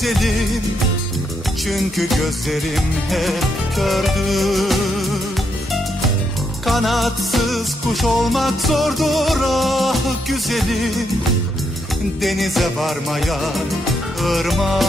güzelim Çünkü gözlerim hep kördür Kanatsız kuş olmak zordur ah güzelim. Denize varmayan ırmak.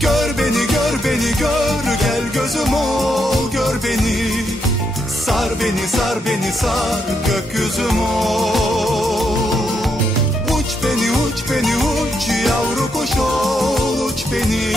Gör beni gör beni gör gel gözüm ol. Gör beni Sar beni sar beni sar gökyüzüm ol beni uç beni uç yavru kuş ol uç beni.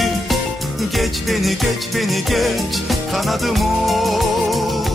Geç beni geç beni geç kanadım ol.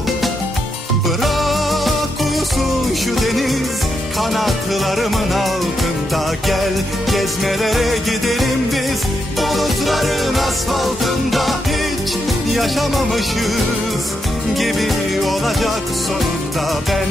Bırak uyusun şu deniz kanatlarımın altında Gel. Gezmelere gidelim biz bulutların asfaltında Hiç yaşamamışız gibi olacak sonunda Ben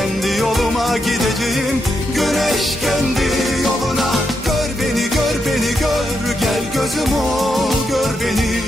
kendi yoluma gideceğim. Güneş kendi yoluna Gör beni gör beni gör. Gel gözüm ol gör beni.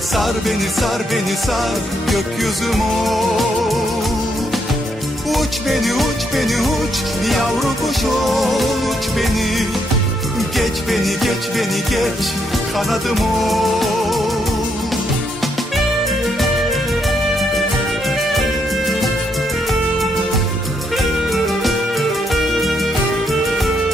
Sar beni sar beni sar gökyüzüm ol. Uç beni uç beni uç yavru kuş ol uç beni. Geç beni geç beni geç kanadım ol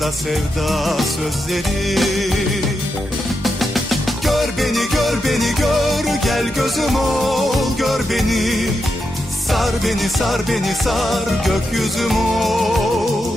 Dumanında sevda sözleri. Gör beni gör beni gör gel gözüm ol gör beni. Sar beni sar beni sar gökyüzüm ol.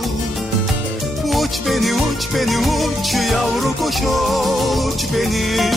Uç beni uç beni uç yavru kuş uç beni.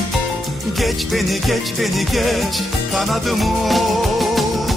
Geç beni geç beni geç kanadım ol.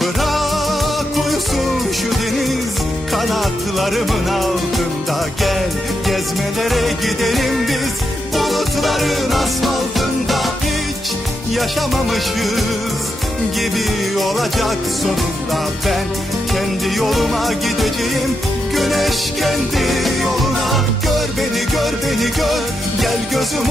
Bırak uyusun şu deniz kanatlarımın altında Gel gezmelere gidelim biz. Bulutların asfaltında Hiç yaşamamışız gibi olacak sonunda. Ben kendi yoluma gideceğim güneş kendi yoluna. Gör beni gör beni gör gel gözüm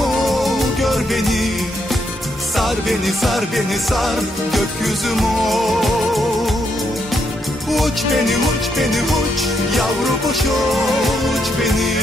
ol gör beni. Sar beni sar beni sar gökyüzüm ol Uç beni uç beni uç. Yavru kuş uç beni.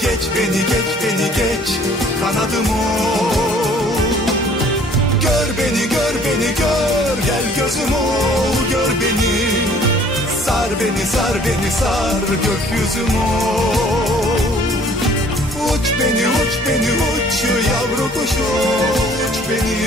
Geç beni geç beni geç. Kanadım ol Gör beni gör beni gör. Gel gözüm ol gör beni. Sar beni sar beni sar gökyüzüm ol Uç beni uç beni uç. Yavru kuş uç beni.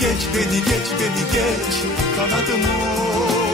Geç beni geç beni geç. Kanadım ol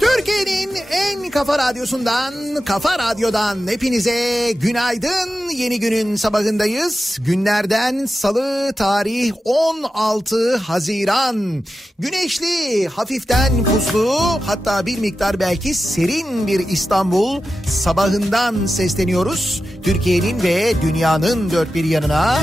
Türkiye'nin en kafa radyosundan, kafa radyodan hepinize günaydın. Yeni günün sabahındayız. Günlerden salı tarih 16 Haziran. Güneşli, hafiften puslu hatta bir miktar belki serin bir İstanbul sabahından sesleniyoruz. Türkiye'nin ve dünyanın dört bir yanına.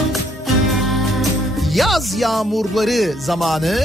Yaz yağmurları zamanı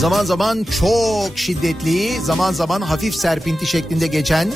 zaman zaman çok şiddetli, zaman zaman hafif serpinti şeklinde geçen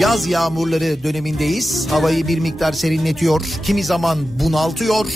yaz yağmurları dönemindeyiz. Havayı bir miktar serinletiyor, kimi zaman bunaltıyor.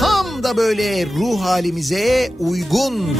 Tam da böyle ruh halimize uygun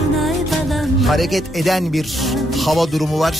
hareket eden bir hava durumu var.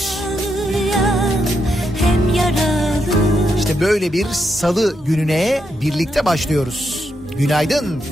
İşte böyle bir salı gününe birlikte başlıyoruz. Günaydın.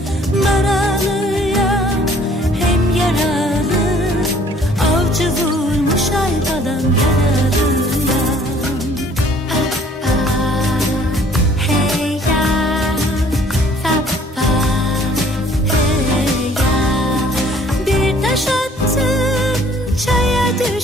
Naralıya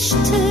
düştü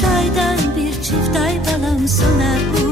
Çaydan bir çift aybalam sona uçtu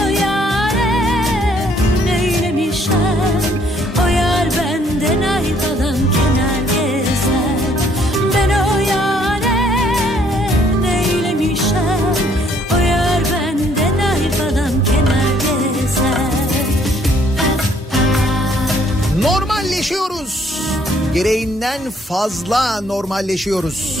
fazla normalleşiyoruz.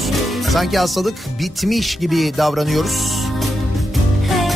Sanki hastalık bitmiş gibi davranıyoruz.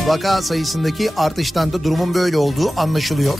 Vaka sayısındaki artıştan da durumun böyle olduğu anlaşılıyor.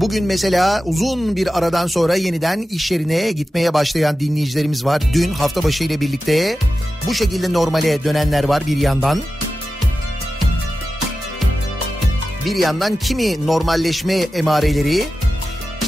Bugün mesela uzun bir aradan sonra yeniden iş yerine gitmeye başlayan dinleyicilerimiz var. Dün hafta başı ile birlikte bu şekilde normale dönenler var bir yandan. Bir yandan kimi normalleşme emareleri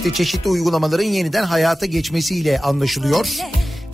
işte çeşitli uygulamaların yeniden hayata geçmesiyle anlaşılıyor.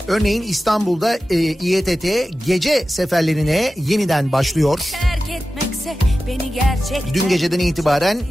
Örneğin İstanbul'da e, İETT gece seferlerine yeniden başlıyor. Dün geceden itibaren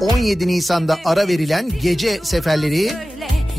17 Nisan'da ara verilen gece seferleri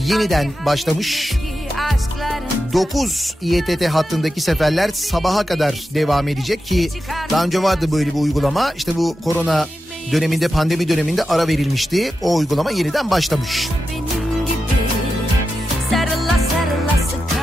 yeniden başlamış. 9 İETT hattındaki seferler sabaha kadar devam edecek ki daha önce vardı böyle bir uygulama. İşte bu korona döneminde pandemi döneminde ara verilmişti. O uygulama yeniden başlamış.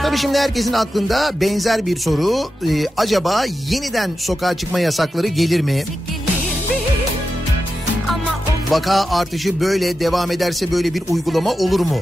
Tabii şimdi herkesin aklında benzer bir soru. Ee, acaba yeniden sokağa çıkma yasakları gelir mi? Vaka artışı böyle devam ederse böyle bir uygulama olur mu?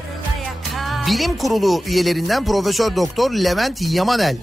Bilim Kurulu üyelerinden Profesör Doktor Levent Yamanel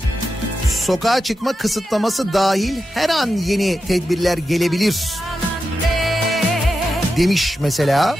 sokağa çıkma kısıtlaması dahil her an yeni tedbirler gelebilir demiş mesela.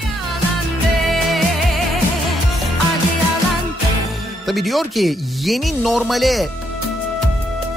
Tabii diyor ki yeni normale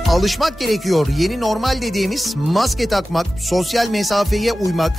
alışmak gerekiyor. Yeni normal dediğimiz maske takmak, sosyal mesafeye uymak,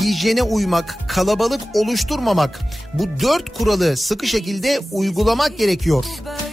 hijyene uymak, kalabalık oluşturmamak. Bu dört kuralı sıkı şekilde uygulamak gerekiyor.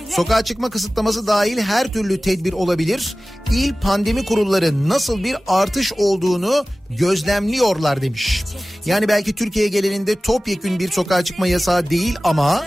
Sokağa çıkma kısıtlaması dahil her türlü tedbir olabilir. İl pandemi kurulları nasıl bir artış olduğunu gözlemliyorlar demiş. Yani belki Türkiye geleninde topyekün bir sokağa çıkma yasağı değil ama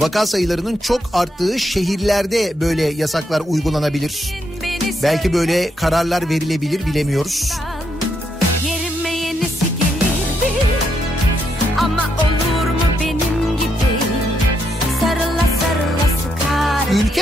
vaka sayılarının çok arttığı şehirlerde böyle yasaklar uygulanabilir. Belki böyle kararlar verilebilir bilemiyoruz.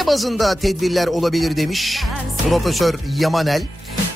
Bazında tedbirler olabilir demiş Profesör Yamanel.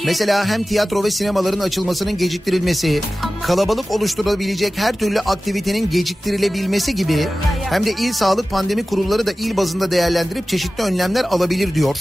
Mesela hem tiyatro ve sinemaların açılmasının geciktirilmesi, kalabalık oluşturabilecek her türlü aktivitenin geciktirilebilmesi gibi hem de il sağlık pandemi kurulları da il bazında değerlendirip çeşitli önlemler alabilir diyor.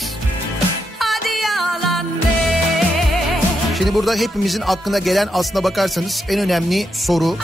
Şimdi burada hepimizin aklına gelen aslına bakarsanız en önemli soru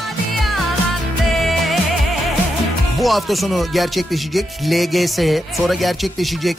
bu hafta sonu gerçekleşecek LGS sonra gerçekleşecek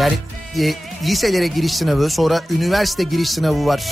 yani e, liselere giriş sınavı sonra üniversite giriş sınavı var.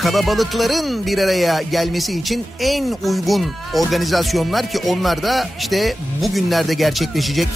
Kalabalıkların bir araya gelmesi için en uygun organizasyonlar ki onlar da işte bugünlerde gerçekleşecek.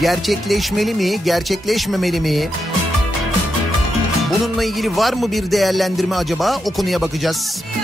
Gerçekleşmeli mi, gerçekleşmemeli mi? Bununla ilgili var mı bir değerlendirme acaba? O konuya bakacağız. ya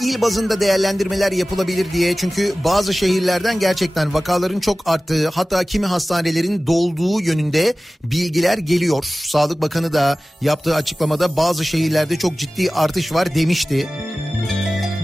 il bazında değerlendirmeler yapılabilir diye. Çünkü bazı şehirlerden gerçekten vakaların çok arttığı hatta kimi hastanelerin dolduğu yönünde bilgiler geliyor. Sağlık Bakanı da yaptığı açıklamada bazı şehirlerde çok ciddi artış var demişti.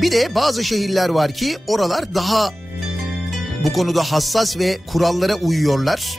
Bir de bazı şehirler var ki oralar daha bu konuda hassas ve kurallara uyuyorlar.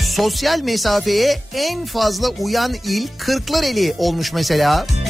Sosyal mesafeye en fazla uyan il Kırklareli olmuş mesela. Mesela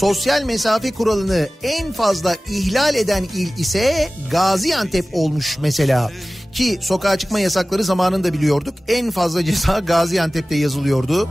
sosyal mesafe kuralını en fazla ihlal eden il ise Gaziantep olmuş mesela. Ki sokağa çıkma yasakları zamanında biliyorduk. En fazla ceza Gaziantep'te yazılıyordu.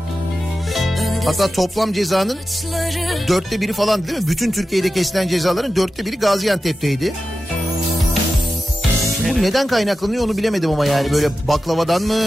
Hatta toplam cezanın dörtte biri falan değil mi? Bütün Türkiye'de kesilen cezaların dörtte biri Gaziantep'teydi. Bu neden kaynaklanıyor onu bilemedim ama yani böyle baklavadan mı?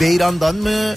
Beyran'dan mı?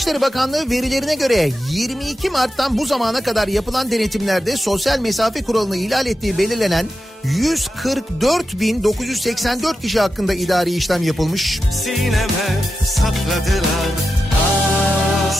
İçişleri Bakanlığı verilerine göre 22 Mart'tan bu zamana kadar yapılan denetimlerde sosyal mesafe kuralını ihlal ettiği belirlenen 144.984 kişi hakkında idari işlem yapılmış.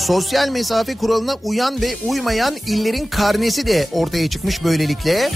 Sosyal mesafe kuralına uyan ve uymayan illerin karnesi de ortaya çıkmış böylelikle.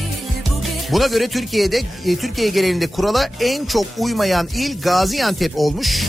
Buna göre Türkiye'de e, Türkiye genelinde kurala en çok uymayan il Gaziantep olmuş.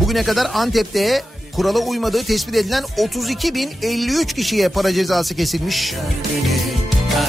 Bugüne kadar Antep'te kurala uymadığı tespit edilen 32.053 kişiye para cezası kesilmiş.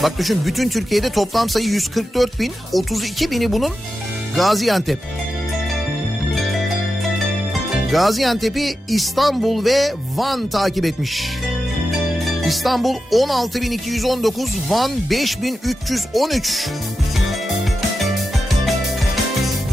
Bak düşün bütün Türkiye'de toplam sayı 144 bin, 32 bini bunun Gaziantep. Gaziantep'i İstanbul ve Van takip etmiş. İstanbul 16.219, Van 5.313.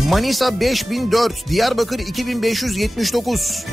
Manisa 5004, Diyarbakır 2579,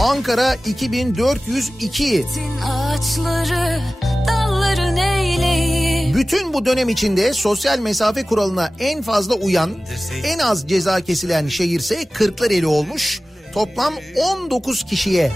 Ankara 2402. Ağaçları Bütün bu dönem içinde sosyal mesafe kuralına en fazla uyan, en az ceza kesilen şehirse Kırklareli olmuş. Toplam 19 kişiye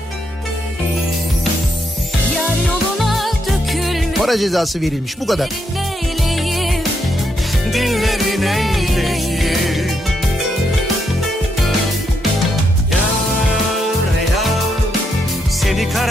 para cezası verilmiş. Bu kadar. eyleyip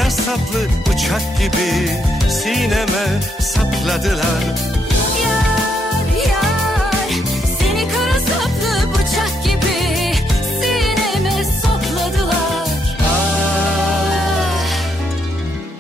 kara saplı bıçak gibi Sineme sapladılar. Yar yar Seni kara saplı bıçak gibi Sineme sokladılar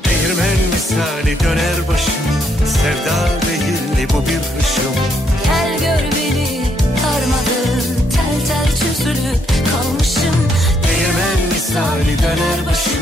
Değirmen misali döner başım Sevda değil bu bir ışım Gel gör beni darmadağın Tel tel çözülüp kalmışım. Değirmen misali döner başım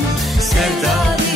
Sevda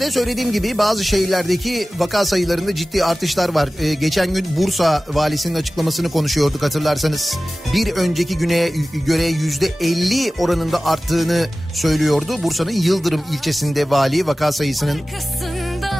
önce de söylediğim gibi bazı şehirlerdeki vaka sayılarında ciddi artışlar var. Ee, geçen gün Bursa valisinin açıklamasını konuşuyorduk hatırlarsanız. Bir önceki güne göre yüzde 50 oranında arttığını söylüyordu. Bursa'nın Yıldırım ilçesinde vali vaka sayısının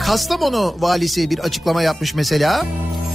Kastamonu valisi bir açıklama yapmış mesela.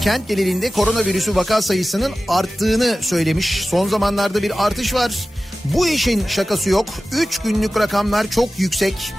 Kent genelinde koronavirüsü vaka sayısının arttığını söylemiş. Son zamanlarda bir artış var. Bu işin şakası yok. 3 günlük rakamlar çok yüksek.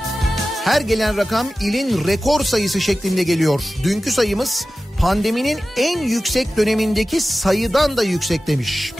Her gelen rakam ilin rekor sayısı şeklinde geliyor. Dünkü sayımız pandeminin en yüksek dönemindeki sayıdan da yüksek demiş.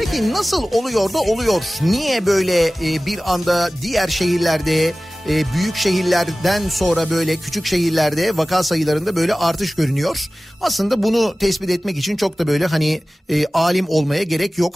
Peki nasıl oluyor da oluyor? Niye böyle e, bir anda diğer şehirlerde e, büyük şehirlerden sonra böyle küçük şehirlerde vaka sayılarında böyle artış görünüyor? Aslında bunu tespit etmek için çok da böyle hani e, alim olmaya gerek yok.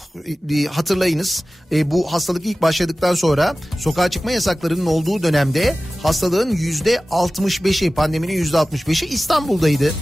E, hatırlayınız e, bu hastalık ilk başladıktan sonra sokağa çıkma yasaklarının olduğu dönemde hastalığın yüzde 65'i pandeminin yüzde 65'i İstanbul'daydı.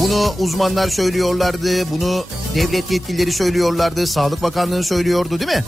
Bunu uzmanlar söylüyorlardı, bunu devlet yetkilileri söylüyorlardı, Sağlık Bakanlığı söylüyordu değil mi?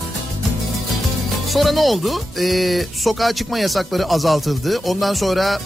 Sonra ne oldu? Ee, sokağa çıkma yasakları azaltıldı. Ondan sonra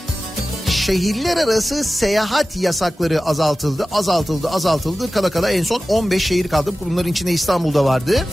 şehirler arası seyahat yasakları azaltıldı, azaltıldı, azaltıldı. Kala kala en son 15 şehir kaldı. Bunların içinde İstanbul'da vardı.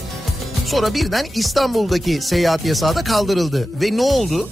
Sonra birden İstanbul'daki seyahat yasağı da kaldırıldı. Ve ne oldu?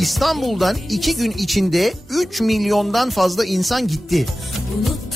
İstanbul'dan iki gün içinde 3 milyondan fazla insan gitti.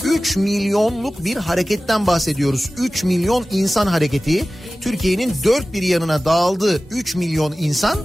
3 milyonluk bir hareketten bahsediyoruz. 3 milyon insan hareketi. Türkiye'nin dört bir yanına dağıldı 3 milyon insan.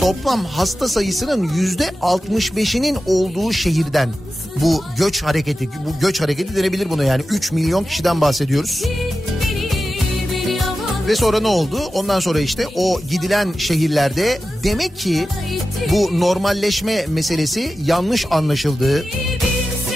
Toplam hasta sayısının yüzde 65'inin olduğu şehirden bu göç hareketi, bu göç hareketi denebilir buna yani 3 milyon kişiden bahsediyoruz. Ve sonra ne oldu? Ondan sonra işte o gidilen şehirlerde demek ki bu normalleşme meselesi yanlış anlaşıldı.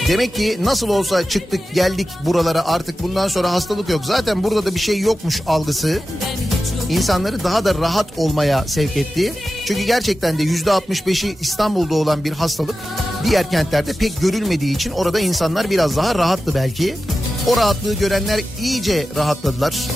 Demek ki nasıl olsa çıktık geldik buralara artık bundan sonra hastalık yok. Zaten burada da bir şey yokmuş algısı insanları daha da rahat olmaya sevk etti. Çünkü gerçekten de yüzde 65'i İstanbul'da olan bir hastalık diğer kentlerde pek görülmediği için orada insanlar biraz daha rahattı belki. O rahatlığı görenler iyice rahatladılar.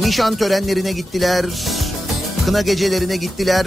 Nişan törenlerine gittiler, kına gecelerine gittiler.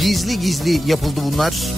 Gizli gizli yapıldı bunlar.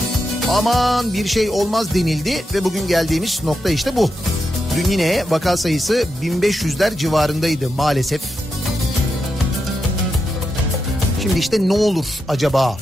Aman bir şey olmaz denildi ve bugün geldiğimiz nokta işte bu. Dün yine vaka sayısı 1500'ler civarındaydı maalesef. Şimdi işte ne olur acaba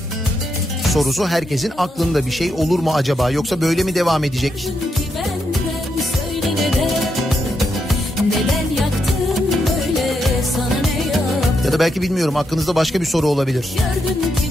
sorusu herkesin aklında bir şey olur mu acaba yoksa böyle mi devam edecek? Ya da belki bilmiyorum aklınızda başka bir soru olabilir.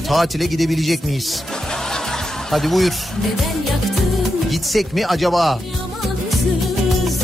Tatile gidebilecek miyiz? Hadi buyur. Gitsek mi acaba? Yamansız,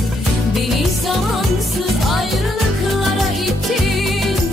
beni zamansız ayrılıklara ittin.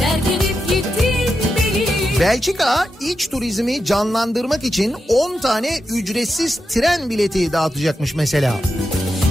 Terk edip gittin beni. Belçika iç turizmi canlandırmak için 10 tane ücretsiz tren bileti dağıtacakmış mesela.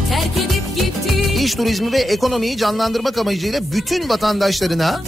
Terk edip gittin. İş turizmi ve ekonomiyi canlandırmak amacıyla bütün vatandaşlarına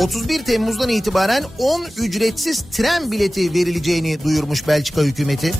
31 Temmuz'dan itibaren 10 ücretsiz tren bileti verileceğini duyurmuş Belçika hükümeti.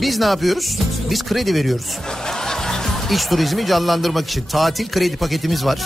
Biz ne yapıyoruz? Biz kredi veriyoruz. İç turizmi canlandırmak için tatil kredi paketimiz var.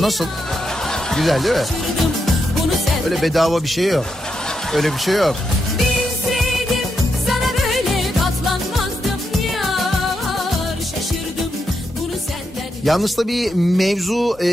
Nasıl? Güzel değil mi? Öyle bedava bir şey yok. Öyle bir şey yok. Yalnız tabii mevzu e,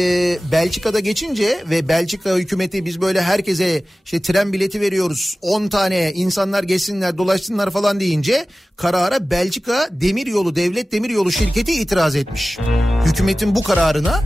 Belçika'da geçince ve Belçika hükümeti biz böyle herkese işte tren bileti veriyoruz 10 tane insanlar geçsinler dolaşsınlar falan deyince karara Belçika Demiryolu Devlet Demiryolu şirketi itiraz etmiş. Hükümetin bu kararına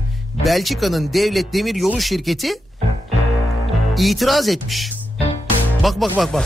Belçika'nın Devlet Demiryolu şirketi itiraz etmiş. Bak bak bak bak.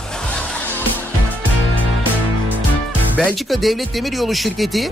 Belçika Devlet Demiryolu şirketi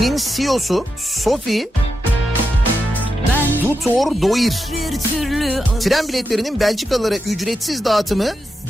Nin CEO'su Sophie Dutor Doir tren biletlerinin Belçikalılara ücretsiz dağıtımı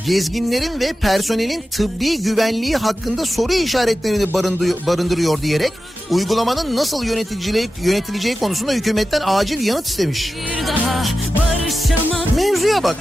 gezginlerin ve personelin tıbbi güvenliği hakkında soru işaretlerini barındı- barındırıyor diyerek uygulamanın nasıl yönetileceği, yönetileceği konusunda hükümetten acil yanıt istemiş. Mevzuya bak.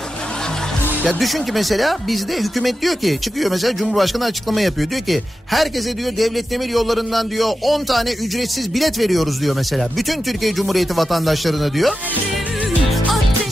Ya düşün ki mesela bizde hükümet diyor ki çıkıyor mesela Cumhurbaşkanı açıklama yapıyor. Diyor ki herkese diyor devlet demir yollarından diyor 10 tane ücretsiz bilet veriyoruz diyor mesela. Bütün Türkiye Cumhuriyeti vatandaşlarına diyor.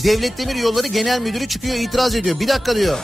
Devlet Demir Yolları Genel Müdürü çıkıyor itiraz ediyor. Bir dakika diyor.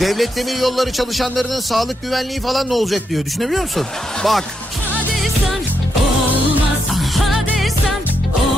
Devlet Demir Yolları çalışanlarının sağlık güvenliği falan ne olacak diyor. Düşünebiliyor musun? Bak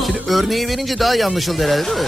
şimdi örneği verince daha iyi anlaşıldı herhalde değil mi?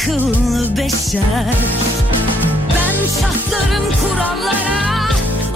Akıllı beşer. Ben çatlarım kurallara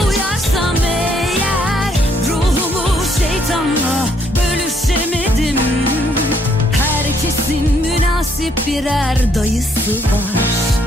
Uyarsam eğer Ruhumu şeytanla bölüşemedim. Herkesin münasip birer dayısı var.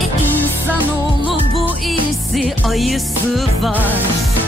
E insanoğlu bu iyisi ayısı var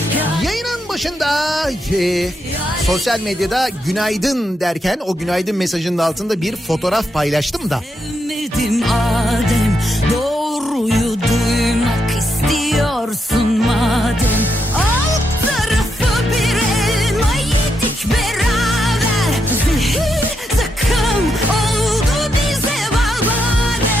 sosyal medyada günaydın derken o günaydın mesajının altında bir fotoğraf paylaştım da. Sevmedim Adem Doğruyu duymak istiyorsun madem Alt tarafı bir elma yedik beraber Zehir zıkkım oldu bize balbade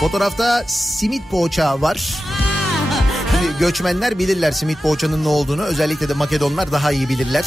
Fotoğrafta simit poğaça var. Şimdi göçmenler bilirler simit poğaçanın ne olduğunu. Özellikle de Makedonlar daha iyi bilirler.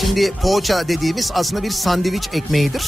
Şimdi poğaça dediğimiz aslında bir sandviç ekmeğidir.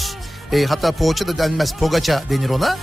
E, hatta poğaça da denmez pogaça denir ona.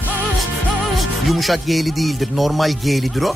Yumuşak G'li değildir normal G'lidir o.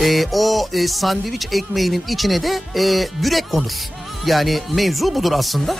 E, o e, sandviç ekmeğinin içine de e, börek konur. Yani mevzu budur aslında.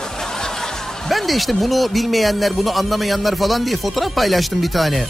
Ben de işte bunu bilmeyenler bunu anlamayanlar falan diye fotoğraf paylaştım bir tane.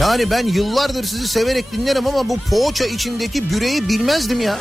Yani ben yıllardır sizi severek dinlerim ama bu poğaça içindeki büreyi bilmezdim ya.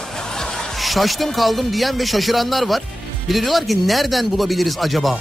Şaştım kaldım diyen ve şaşıranlar var. Bir de diyorlar ki nereden bulabiliriz acaba?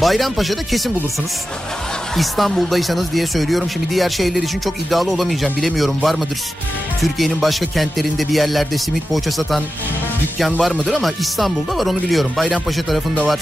Bayrampaşa'da kesin bulursunuz. İstanbul'daysanız diye söylüyorum. Şimdi diğer şehirler için çok iddialı olamayacağım. Bilemiyorum var mıdır? Türkiye'nin başka kentlerinde bir yerlerde simit poğaça satan dükkan var mıdır ama İstanbul'da var onu biliyorum. Bayrampaşa tarafında var.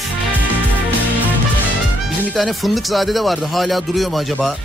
Bizim bir tane Fındıkzade'de vardı. Hala duruyor mu acaba?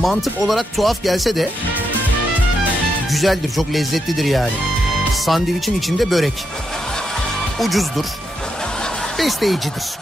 Mantık olarak tuhaf gelse de güzeldir, çok lezzetlidir yani. Sandviçin içinde börek. Ucuzdur. Besleyicidir.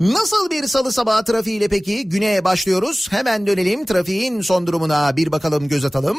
Nasıl bir salı sabahı trafiğiyle peki güne başlıyoruz. Hemen dönelim trafiğin son durumuna bir bakalım göz atalım.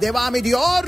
Devam ediyor.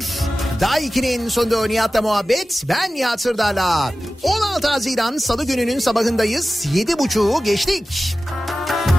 Daiki'nin sonunda Nihat'la muhabbet. Ben Nihat Sırdar'la. 16 Haziran Salı gününün sabahındayız. 7.30'u geçtik.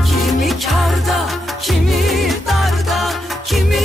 Kimi karda, kimi darda, kimi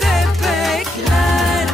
de bekler.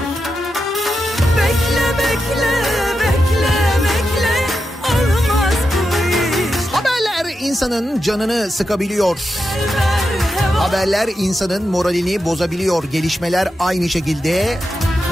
Bekle bekle bekle bekle olmaz bu iş. Haberler insanın canını sıkabiliyor. Ver Haberler insanın moralini bozabiliyor. Gelişmeler aynı şekilde.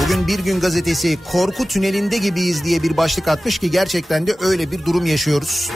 Bugün Bir Gün Gazetesi korku tünelinde gibiyiz diye bir başlık atmış ki gerçekten de öyle bir durum yaşıyoruz.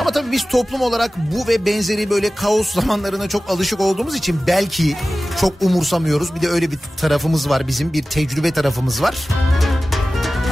Ama tabii biz toplum olarak bu ve benzeri böyle kaos zamanlarına çok alışık olduğumuz için belki çok umursamıyoruz. Bir de öyle bir tarafımız var bizim bir tecrübe tarafımız var.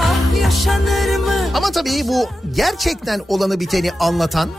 ah? Ama tabii bu gerçekten olanı biteni anlatan.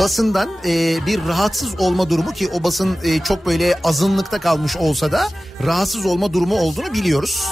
Basından e, bir rahatsız olma durumu ki o basın e, çok böyle azınlıkta kalmış olsa da rahatsız olma durumu olduğunu biliyoruz.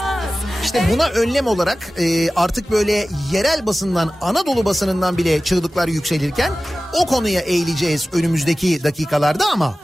İşte buna önlem olarak e, artık böyle yerel basından Anadolu basınından bile çığlıklar yükselirken o konuya eğileceğiz önümüzdeki dakikalarda ama.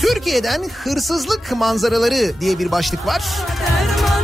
Türkiye'den hırsızlık manzaraları diye bir başlık var. Derman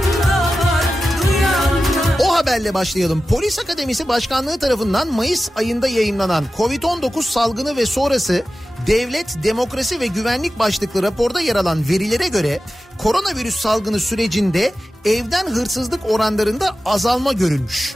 haberle başlayalım. Polis Akademisi Başkanlığı tarafından Mayıs ayında yayınlanan Covid-19 salgını ve sonrası devlet, demokrasi ve güvenlik başlıklı raporda yer alan verilere göre koronavirüs salgını sürecinde evden hırsızlık oranlarında azalma görülmüş.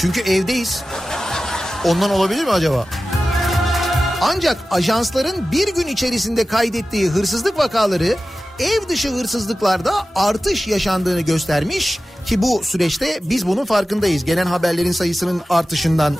Çünkü evdeyiz. Ondan olabilir mi acaba? Ancak ajansların bir gün içerisinde kaydettiği hırsızlık vakaları ev dışı hırsızlıklarda artış yaşandığını göstermiş ki bu süreçte biz bunun farkındayız. Gelen haberlerin sayısının artışından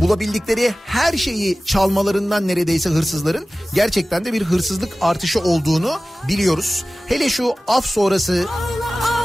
bulabildikleri her şeyi çalmalarından neredeyse hırsızların gerçekten de bir hırsızlık artışı olduğunu biliyoruz. Hele şu af sonrası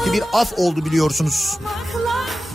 ki bir af oldu biliyorsunuz.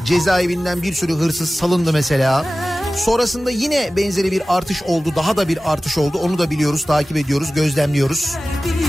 Cezaevinden bir sürü hırsız salındı mesela. Sonrasında yine benzeri bir artış oldu. Daha da bir artış oldu. Onu da biliyoruz, takip ediyoruz, gözlemliyoruz. Ağla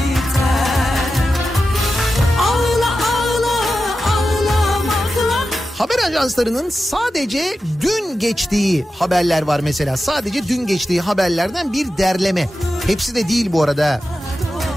Haber ajanslarının sadece dün geçtiği haberler var mesela. Sadece dün geçtiği haberlerden bir derleme. Hepsi de değil bu arada.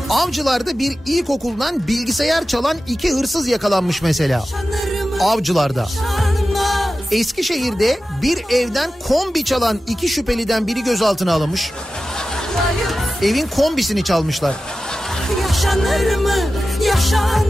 Avcılarda bir ilkokuldan bilgisayar çalan iki hırsız yakalanmış mesela. Avcılarda. Eskişehir'de bir evden kombi çalan iki şüpheliden biri gözaltına alınmış. Evin kombisini çalmışlar. Yaşanır mı yaşanmaz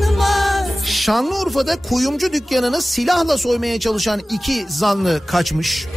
Şanlıurfa'da kuyumcu dükkanını silahla soymaya çalışan iki zanlı kaçmış.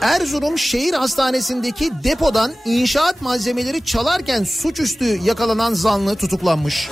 Erzurum Şehir Hastanesi'ndeki depodan inşaat malzemeleri çalarken suçüstü yakalanan zanlı tutuklanmış.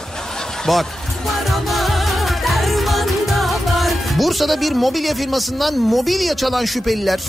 Bak Bursa'da bir mobilya firmasından mobilya çalan şüpheliler.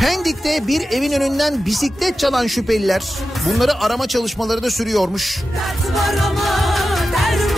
Pendik'te bir evin önünden bisiklet çalan şüpheliler. Bunları arama çalışmaları da sürüyormuş.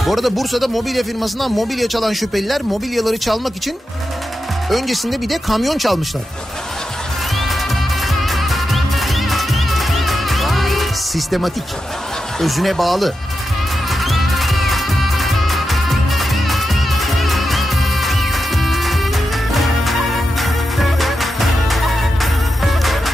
Bu arada Bursa'da mobilya firmasından mobilya çalan şüpheliler mobilyaları çalmak için öncesinde bir de kamyon çalmışlar. Sistematik, özüne bağlı.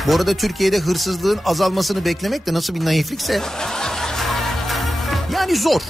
Bu arada Türkiye'de hırsızlığın azalmasını beklemek de nasıl bir naiflikse. Yani zor.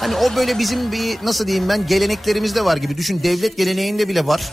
Hani o böyle bizim bir nasıl diyeyim ben geleneklerimizde var gibi. Düşün devlet geleneğinde bile var.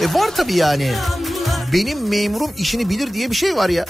E var tabii yani. Benim memurum işini bilir diye bir şey var ya.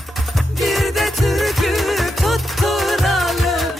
Bir de türkü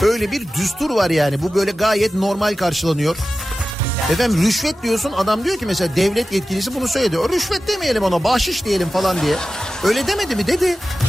Öyle bir düstur var yani. Bu böyle gayet normal karşılanıyor. Efendim rüşvet diyorsun adam diyor ki mesela devlet yetkilisi bunu söyledi. O rüşvet demeyelim ona bahşiş diyelim falan diye. Öyle demedi mi dedi.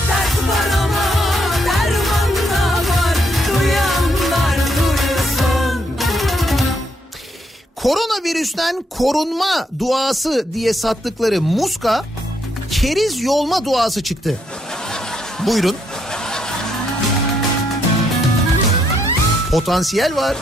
Dert var ama derman da var Duyanlar duysun Koronavirüsten korunma duası diye sattıkları muska keriz yolma duası çıktı. Buyurun. Potansiyel var.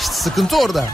İşte sıkıntı orada.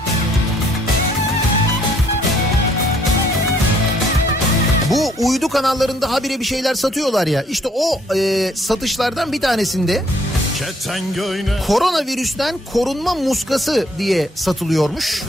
Bu uydu kanallarında habire bir şeyler satıyorlar ya. İşte o e, satışlardan bir tanesinde koronavirüsten korunma muskası diye satılıyormuş.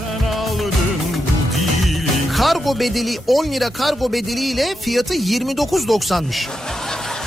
Kargo bedeli 10 lira kargo bedeliyle fiyatı 29.90'mış.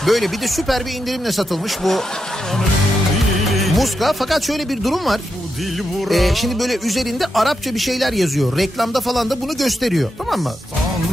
Böyle bir de süper bir indirimle satılmış bu muska. Fakat şöyle bir durum var. Ee, şimdi böyle üzerinde Arapça bir şeyler yazıyor. Reklamda falan da bunu gösteriyor. Tamam mı?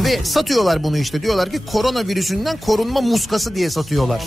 Ve satıyorlar bunu işte. Diyorlar ki koronavirüsünden korunma muskası diye satıyorlar.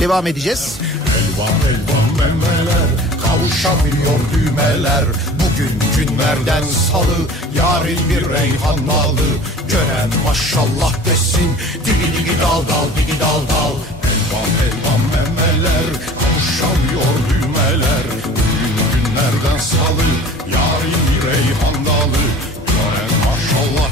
Devam edeceğiz. Elvan elvan memeler kavuşamıyor düğmeler Bugün günlerden salı yarın bir reyhan nalı Gören maşallah desin digi digi dal dal digi dal dal Elvan elvan memeler kavuşamıyor düğmeler Bugün günlerden salı yarın bir reyhan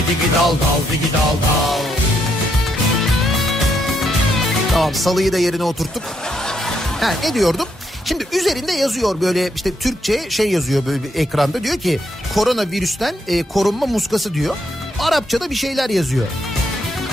digi digi dal dal digi dal dal Tamam salıyı da yerine oturttuk. Ha, ne diyordum? Şimdi üzerinde yazıyor böyle işte Türkçe şey yazıyor böyle bir ekranda diyor ki koronavirüsten e, korunma muskası diyor. Arapçada bir şeyler yazıyor.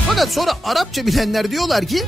Fakat sonra Arapça bilenler diyorlar ki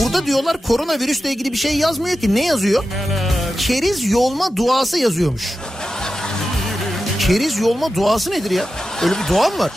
burada diyorlar koronavirüsle ilgili bir şey yazmıyor ki ne yazıyor? Keriz yolma duası yazıyormuş. Keriz yolma duası nedir ya? Öyle bir dua mı var?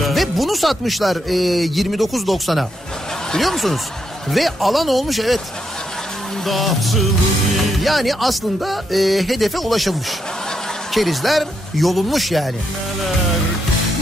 Ve bunu satmışlar e, 29.90'a. Biliyor musunuz? Ve alan olmuş evet. Yani aslında e, hedefe ulaşılmış. Kerizler yolunmuş yani.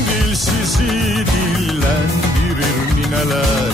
Dilsizi dillendirir nineler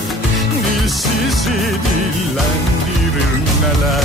Dilsizi dillendirir nineler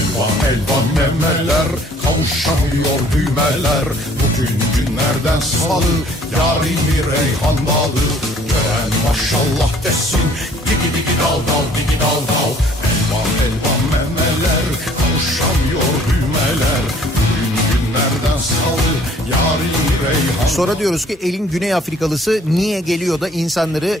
Elvan elvan memeler Kavuşamıyor düğmeler. Bugün günlerden salı Yarın bir reyhan dalı. Gören maşallah desin Digi digi dal dal digi dal dal. Elvan elvan memeler Kavuşamıyor düğmeler. Bugün günlerden salı Yarın bir reyhan Sonra diyoruz ki elin Güney Afrikalısı niye geliyor da insanları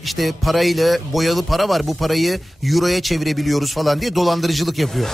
işte parayla boyalı para var bu parayı euroya çevirebiliyoruz falan diye dolandırıcılık yapıyor.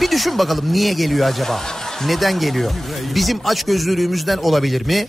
Bir düşün bakalım niye geliyor acaba? Neden geliyor? Bizim açgözlülüğümüzden olabilir mi?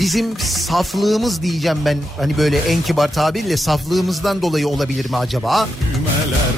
Bizim saflığımız diyeceğim ben hani böyle en kibar tabirle saflığımızdan dolayı olabilir mi acaba? düğmeler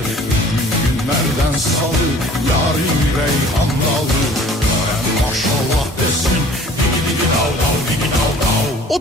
Günlerden salı yarın reyhan dalı Gören maşallah desin Digi digi dal dal digi dal dal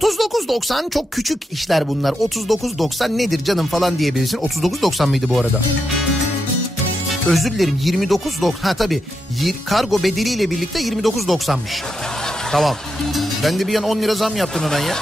39.90 çok küçük işler bunlar. 39.90 nedir canım falan diyebilirsin. 39.90 mıydı bu arada? Özür dilerim 29.90 ha tabii kargo bedeliyle birlikte 29.90'mış. Tamam. Ben de bir an 10 lira zam yaptım hemen ya.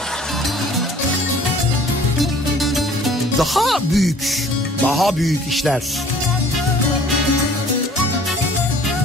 Daha büyük, daha büyük işler.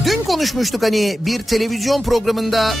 Dün konuşmuştuk hani bir televizyon programında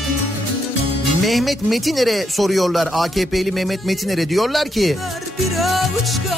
Mehmet Metiner'e soruyorlar AKP'li Mehmet Metiner'e diyorlar ki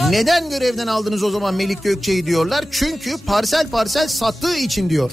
neden görevden aldınız o zaman Melik Gökçe'yi diyorlar. Çünkü parsel parsel sattığı için diyor.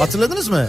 Hatırladınız mı?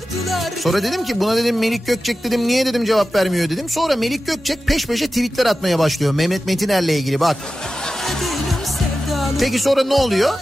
Sonra dedim ki buna dedim Melik Gökçek dedim niye dedim cevap vermiyor dedim. Sonra Melik Gökçek peş peşe tweetler atmaya başlıyor Mehmet Metiner'le ilgili bak. Peki sonra ne oluyor?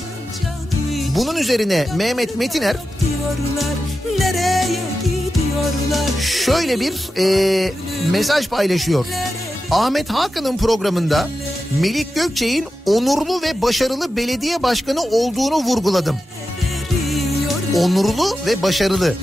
Bunun üzerine Mehmet Metiner şöyle bir e, mesaj paylaşıyor. Ahmet Hakan'ın programında Melik Gökçek'in onurlu ve başarılı belediye başkanı olduğunu vurguladım. Onurlu ve başarılı.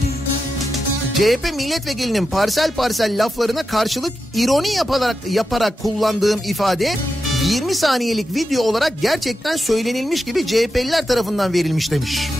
CHP milletvekilinin parsel parsel laflarına karşılık ironi yaparak, yaparak kullandığım ifade 20 saniyelik video olarak gerçekten söylenilmiş gibi CHP'liler tarafından verilmiş demiş.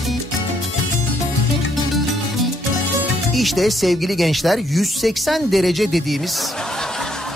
İşte sevgili gençler 180 derece dediğimiz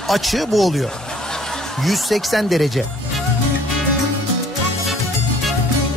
açı bu oluyor. 180 derece.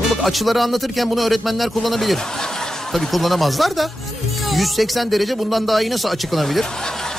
Bak açıları anlatırken bunu öğretmenler kullanabilir. Tabii kullanamazlar da 180 derece bundan daha iyi nasıl açıklanabilir?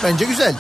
Bence güzel.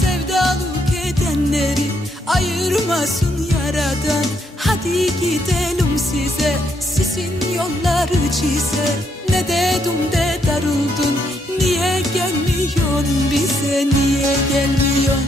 Sevdalık edenleri ayırmasın yaradan. Hadi gidelim size. Sizin yolları çize. Ne dedim de darıldın niye gelmiyorsun bize? Niye gelmiyorsun?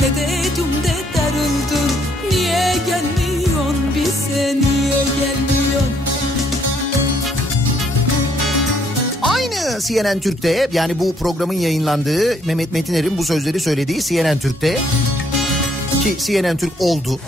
Ne dedim de darıldın Niye gelmiyorsun bize? Niye gelmiyorsun? Aynı CNN Türk'te yani bu programın yayınlandığı Mehmet Metiner'in bu sözleri söylediği CNN Türk'te ki CNN Türk oldu.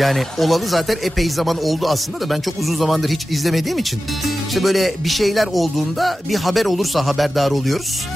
Yani olalı zaten epey zaman oldu aslında da ben çok uzun zamandır hiç izlemediğim için. İşte böyle bir şeyler olduğunda bir haber olursa haberdar oluyoruz.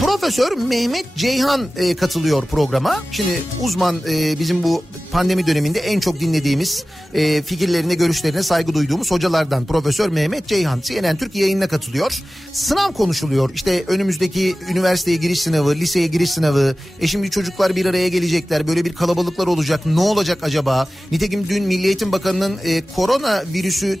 Profesör Mehmet Ceyhan e, katılıyor programa. Şimdi uzman e, bizim bu pandemi döneminde en çok dinlediğimiz e, fikirlerine, görüşlerine saygı duyduğumuz hocalardan Profesör Mehmet Ceyhan CNN Türk yayınına katılıyor. Sınav konuşuluyor. İşte önümüzdeki üniversiteye giriş sınavı, liseye giriş sınavı. E şimdi çocuklar bir araya gelecekler. Böyle bir kalabalıklar olacak. Ne olacak acaba? Nitekim dün Milli Eğitim Bakanı'nın e, korona virüsü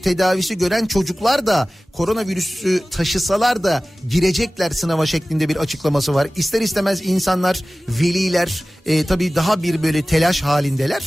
tedavisi gören çocuklar da koronavirüsü taşısalar da girecekler sınava şeklinde bir açıklaması var. İster istemez insanlar, veliler e, tabii daha bir böyle telaş halindeler.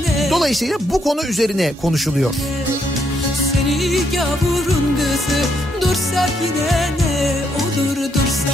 Ne Dolayısıyla bu konu üzerine konuşuluyor.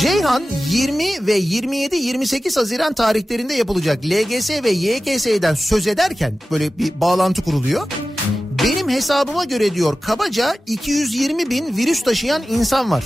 Ceyhan 20 ve 27-28 Haziran tarihlerinde yapılacak LGS ve YGS'den söz ederken böyle bir bağlantı kuruluyor. Benim hesabıma göre diyor kabaca 220 bin virüs taşıyan insan var.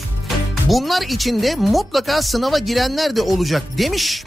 Bunlar içinde mutlaka sınava girenler de olacak demiş.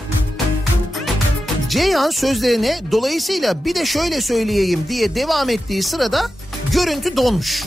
Ceyhan sözlerine dolayısıyla bir de şöyle söyleyeyim diye devam ettiği sırada görüntü donmuş.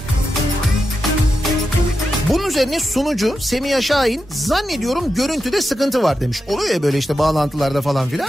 Bunun üzerine sunucu Semiha Şahin zannediyorum görüntüde sıkıntı var demiş. Oluyor ya böyle işte bağlantılarda falan filan.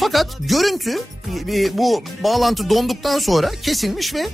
Fakat görüntü e, bu bağlantı donduktan sonra kesilmiş ve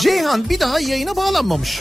Ceyhan bir daha yayına bağlanmamış.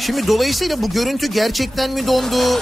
Şimdi dolayısıyla bu görüntü gerçekten mi dondu?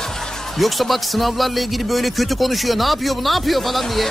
Yoksa bak sınavlarla ilgili böyle kötü konuşuyor. Ne yapıyor bu ne yapıyor falan diye.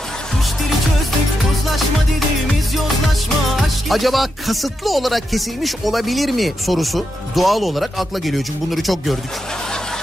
Acaba kasıtlı olarak kesilmiş olabilir mi sorusu doğal olarak akla geliyor. Çünkü bunları çok gördük.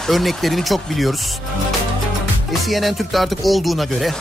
Örneklerini çok biliyoruz. E CNN Türk'te artık olduğuna göre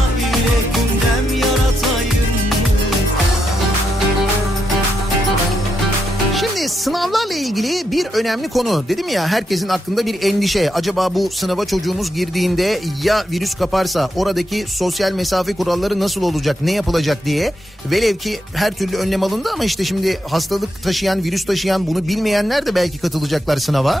sınavlarla ilgili bir önemli konu. Dedim ya herkesin aklında bir endişe. Acaba bu sınava çocuğumuz girdiğinde ya virüs kaparsa oradaki sosyal mesafe kuralları nasıl olacak, ne yapılacak diye. Velev ki her türlü önlem alındı ama işte şimdi hastalık taşıyan, virüs taşıyan bunu bilmeyenler de belki katılacaklar sınava.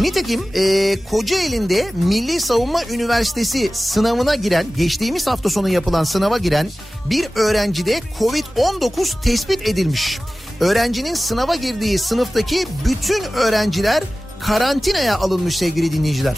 Nitekim e, Kocaeli'nde Milli Savunma Üniversitesi sınavına giren, geçtiğimiz hafta sonu yapılan sınava giren bir öğrencide Covid-19 tespit edilmiş. Öğrencinin sınava girdiği sınıftaki bütün öğrenciler karantinaya alınmış sevgili dinleyiciler.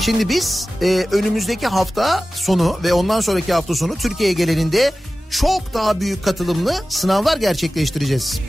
Şimdi biz e, önümüzdeki hafta sonu ve ondan sonraki hafta sonu Türkiye genelinde çok daha büyük katılımlı sınavlar gerçekleştireceğiz.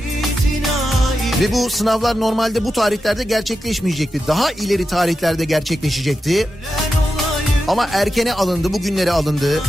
Ve bu sınavlar normalde bu tarihlerde gerçekleşmeyecekti. Daha ileri tarihlerde gerçekleşecekti. Ama erkene alındı, bugünlere alındı.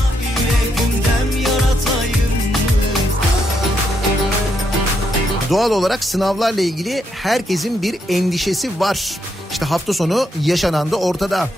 Doğal olarak sınavlarla ilgili herkesin bir endişesi var. İşte hafta sonu yaşanan da ortada.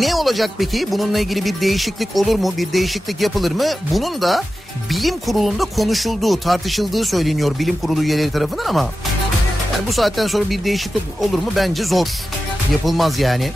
Ne olacak peki? Bununla ilgili bir değişiklik olur mu? Bir değişiklik yapılır mı? Bunun da bilim kurulunda konuşulduğu, tartışıldığı söyleniyor bilim kurulu üyeleri tarafından ama Yani bu saatten sonra bir değişiklik olur mu? Bence zor. Yapılmaz yani.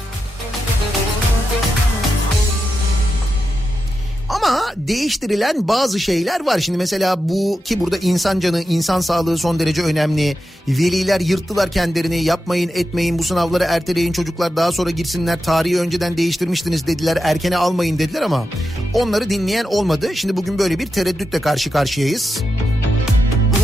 Değiştirilen bazı şeyler var. Şimdi mesela bu ki burada insan canı, insan sağlığı son derece önemli. Veliler yırttılar kendilerini yapmayın etmeyin bu sınavları erteleyin çocuklar daha sonra girsinler. Tarihi önceden değiştirmiştiniz dediler erkene almayın dediler ama onları dinleyen olmadı. Şimdi bugün böyle bir tereddütle karşı karşıyayız.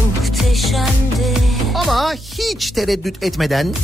Muhteşemdi Ama hiç tereddüt etmeden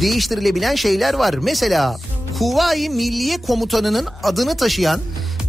değiştirilebilen şeyler var. Mesela Kuvayi Milliye Komutanı'nın adını taşıyan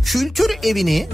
kültür evini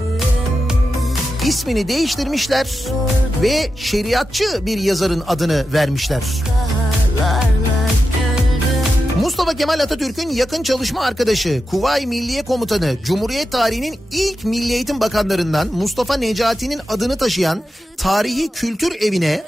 ismini değiştirmişler ve şeriatçı bir yazarın adını vermişler. Mustafa Kemal Atatürk'ün yakın çalışma arkadaşı, Kuvayi Milliye Komutanı, Cumhuriyet tarihinin ilk Milli Eğitim Bakanlarından Mustafa Necati'nin adını taşıyan tarihi kültür evine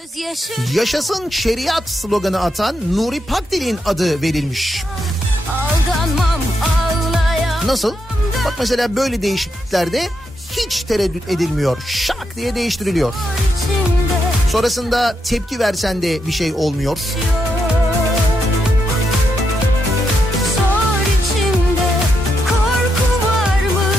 Yaşasın Şeriat sloganı atan Nuri Pakdil'in adı verilmiş. Nasıl? Bak mesela böyle değişikliklerde hiç tereddüt edilmiyor. Şak diye değiştiriliyor. Sonrasında tepki versen de bir şey olmuyor. Sor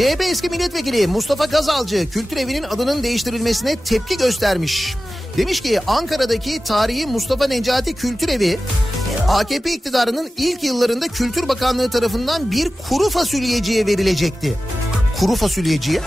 CHP eski milletvekili Mustafa Gazalcı kültür evinin adının değiştirilmesine tepki göstermiş. Demiş ki Ankara'daki tarihi Mustafa Necati Kültür Evi AKP iktidarının ilk yıllarında Kültür Bakanlığı tarafından bir kuru fasulyeciye verilecekti. Kuru fasulyeciye.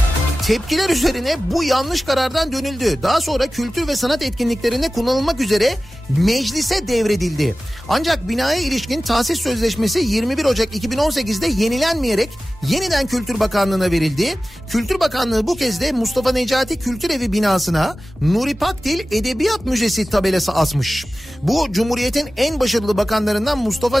Tepkiler üzerine bu yanlış karardan dönüldü. Daha sonra kültür ve sanat etkinliklerinde kullanılmak üzere meclise devredildi. Ancak binaya ilişkin tahsis sözleşmesi 21 Ocak 2018'de yenilenmeyerek yeniden Kültür Bakanlığı'na verildi. Kültür Bakanlığı bu kez de Mustafa Necati Kültür Evi binasına Nuri Pakdil Edebiyat Müzesi tabelası asmış. Bu Cumhuriyet'in en başarılı bakanlarından Mustafa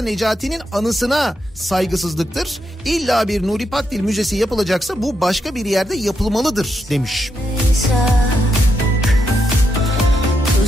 Necati'nin anısına saygısızlıktır. İlla bir Nuri Pakdil Müzesi yapılacaksa bu başka bir yerde yapılmalıdır demiş. Uzak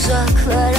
Tuzaklar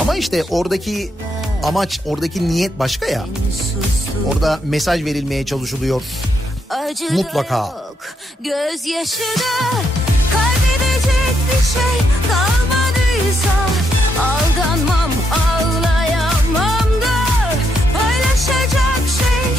Ama işte oradaki amaç, oradaki niyet başka ya. Orada mesaj verilmeye çalışılıyor. Acı Mutlaka. yok, Gözyaşı da Kaybedecek bir şey kalmadıysa Aldanmam ağlayamam da Paylaşacak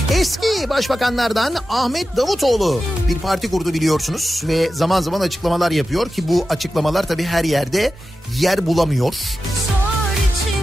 şey Eski başbakanlardan Ahmet Davutoğlu bir parti kurdu biliyorsunuz ve zaman zaman açıklamalar yapıyor ki bu açıklamalar tabii her yerde yer bulamıyor.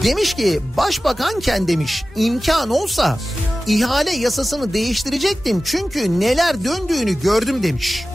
Demiş ki başbakanken demiş imkan olsa ihale yasasını değiştirecektim çünkü neler döndüğünü gördüm demiş.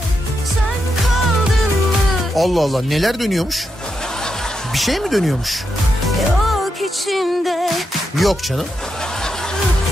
Allah Allah neler dönüyormuş? Bir şey mi dönüyormuş? Yok içimde Yok canım.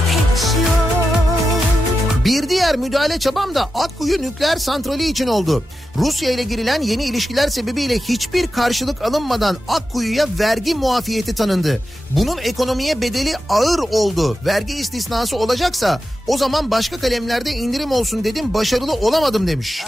Hiç yok Bir diğer müdahale çabam da Akkuyu nükleer santrali için oldu. Rusya ile girilen yeni ilişkiler sebebiyle hiçbir karşılık alınmadan Akkuyu'ya vergi muafiyeti tanındı. Bunun ekonomiye bedeli ağır oldu. Vergi istisnası olacaksa o zaman başka kalemlerde indirim olsun dedim başarılı olamadım demiş.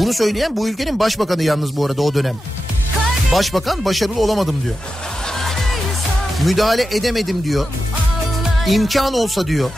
Bunu söyleyen bu ülkenin başbakanı yalnız bu arada o dönem. Başbakan başarılı olamadım diyor. Müdahale edemedim diyor. İmkan olsa diyor.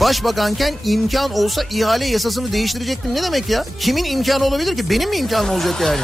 Başbakanken imkan olsa ihale yasasını değiştirecektim ne demek ya? Kimin imkanı olabilir ki? Benim mi imkanım olacak yani?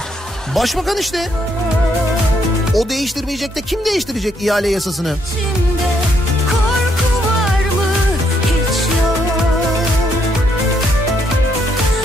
Başbakan işte. O değiştirmeyecek de kim değiştirecek ihale yasasını?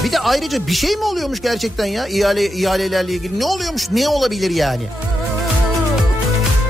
Bir de ayrıca bir şey mi oluyormuş gerçekten ya ihale ihalelerle ilgili? Ne oluyormuş? Ne olabilir yani?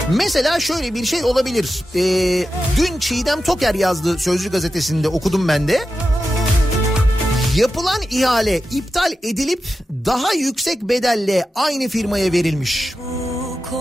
Mesela şöyle bir şey olabilir. Ee, dün Çiğdem Toker yazdı Sözcü gazetesinde okudum ben de. Yapılan ihale iptal edilip daha yüksek bedelle aynı firmaya verilmiş.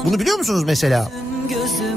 Bunu biliyor musunuz mesela?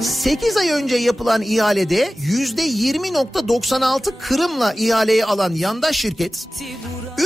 8 ay önce yapılan ihalede %20.96 kırımla ihaleyi alan yandaş şirket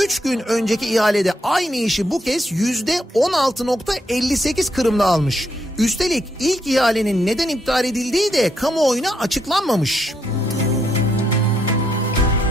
3 gün önceki ihalede aynı işi bu kez %16.58 kırımla almış. Üstelik ilk ihalenin neden iptal edildiği de kamuoyuna açıklanmamış.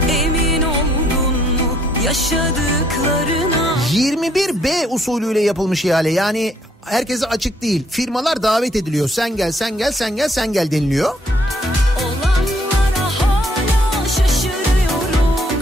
Emin oldun mu yaşadıklarına 21B usulüyle yapılmış ihale yani herkese açık değil. Firmalar davet ediliyor. Sen gel, sen gel, sen gel, sen gel deniliyor.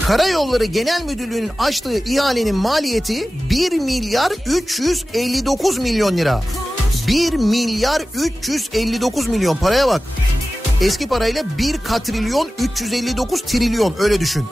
Karayolları Genel Müdürlüğü'nün açtığı ihalenin maliyeti 1 milyar 359 milyon lira. 1 milyar 359 milyon paraya bak. Eski parayla 1 katrilyon 359 trilyon öyle düşün.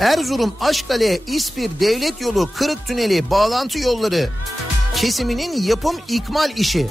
Erzurum, Aşkale, İspir, Devlet Yolu, Kırık Tüneli, bağlantı yolları kesiminin yapım ikmal işi.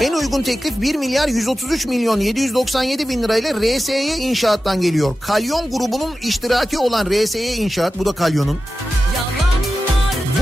En uygun teklif 1 milyar 133 milyon 797 bin lirayla RSY İnşaat'tan geliyor. Kalyon grubunun iştiraki olan RSY İnşaat bu da Kalyon'un.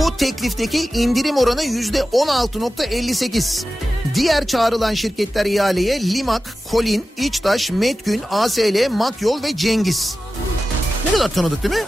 Bu teklifteki indirim oranı yüzde 16.58. Diğer çağrılan şirketler ihaleye Limak, Kolin, İçtaş, Metgün, ASL, Makyol ve Cengiz. Ne kadar tanıdık değil mi?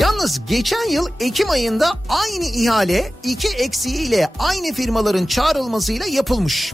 Yalnız geçen yıl Ekim ayında aynı ihale iki eksiğiyle aynı firmaların çağrılmasıyla yapılmış.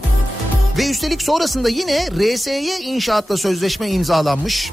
Ve üstelik sonrasında yine RSY inşaatla sözleşme imzalanmış.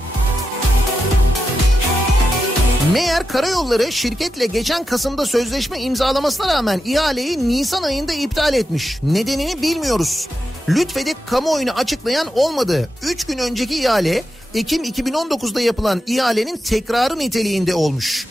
Meğer karayolları şirketle geçen Kasım'da sözleşme imzalamasına rağmen ihaleyi Nisan ayında iptal etmiş. Nedenini bilmiyoruz. Lütfedip kamuoyunu açıklayan olmadı. 3 gün önceki ihale Ekim 2019'da yapılan ihalenin tekrarı niteliğinde olmuş.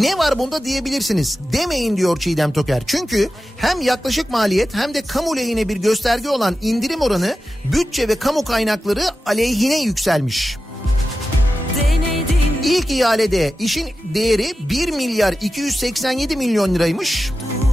Ne var bunda diyebilirsiniz. Demeyin diyor Çiğdem Toker. Çünkü hem yaklaşık maliyet hem de kamu lehine bir gösterge olan indirim oranı bütçe ve kamu kaynakları aleyhine yükselmiş. İlk ihalede işin değeri 1 milyar 287 milyon liraymış. Emin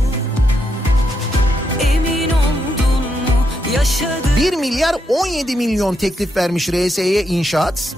1 milyar 17 milyon teklif vermiş RSY İnşaat.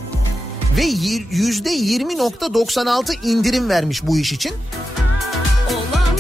Ve yüzde 20.96 indirim vermiş bu iş için.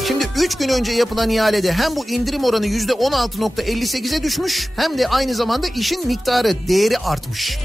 Şimdi 3 gün önce yapılan ihalede hem bu indirim oranı yüzde 16.58'e düşmüş hem de aynı zamanda işin miktarı, değeri artmış.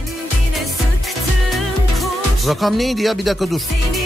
Rakam neydi ya bir dakika dur. Seni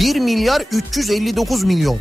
1 milyar 359 milyon.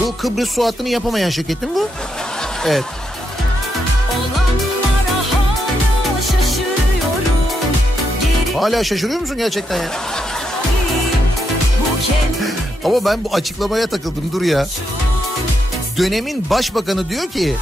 Bu Kıbrıs su hattını yapamayan şirket mi bu? Evet. Hala şaşırıyor musun gerçekten ya? Ama ben bu açıklamaya takıldım dur ya. Dönemin başbakanı diyor ki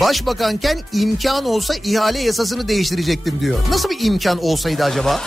başbakanken imkan olsa ihale yasasını değiştirecektim diyor. Nasıl bir imkan olsaydı acaba?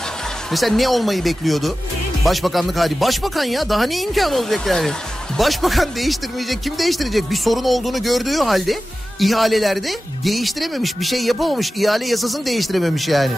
Mesela ne olmayı bekliyordu? Başbakanlık hali. Başbakan ya daha ne imkan olacak yani? Başbakan değiştirmeyecek kim değiştirecek? Bir sorun olduğunu gördüğü halde ihalelerde değiştirememiş bir şey yapamamış. ihale yasasını değiştirememiş yani.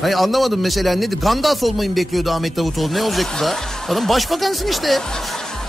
Hani anlamadım mesela nedir? Gandalf olmayı mı bekliyordu Ahmet Davutoğlu? Ne olacaktı da? Adam başbakansın işte.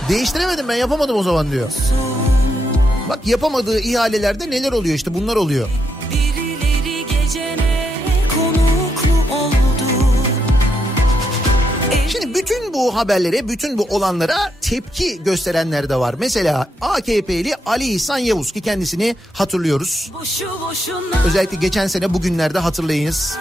Değiştiremedim ben yapamadım o zaman diyor. Bak yapamadığı ihalelerde neler oluyor işte bunlar oluyor. Oldu? Şimdi bütün bu haberlere, bütün bu olanlara tepki gösterenler de var. Mesela AKP'li Ali İhsan Yavuz ki kendisini hatırlıyoruz. Özellikle geçen sene bugünlerde hatırlayınız.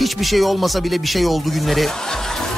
Hiçbir şey olmasa bile bir şey oldu günleri.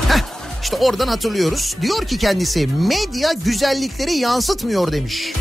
Heh, işte oradan hatırlıyoruz. Diyor ki kendisi medya güzellikleri yansıtmıyor demiş.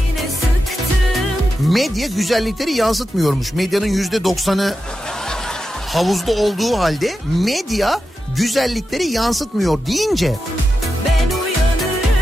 Medya güzellikleri yansıtmıyormuş. Medyanın yüzde doksanı havuzda olduğu halde medya güzellikleri yansıtmıyor deyince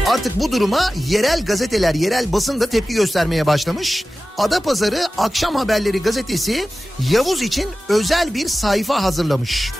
artık bu duruma yerel gazeteler, yerel basın da tepki göstermeye başlamış. Adapazarı Akşam Haberleri gazetesi Yavuz için özel bir sayfa hazırlamış.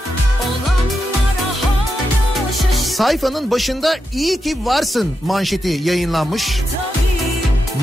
şaşır Sayfanın başında iyi ki varsın manşeti yayınlanmış.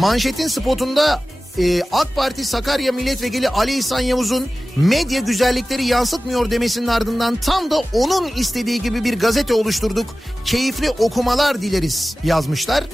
Manşetin spotunda e, AK Parti Sakarya Milletvekili Ali İhsan Yavuz'un medya güzellikleri yansıtmıyor demesinin ardından tam da onun istediği gibi bir gazete oluşturduk. Keyifli okumalar dileriz yazmışlar.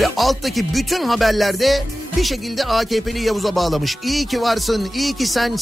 Ve alttaki bütün haberlerde bir şekilde AKP'li Yavuz'a bağlamış. İyi ki varsın, iyi ki sen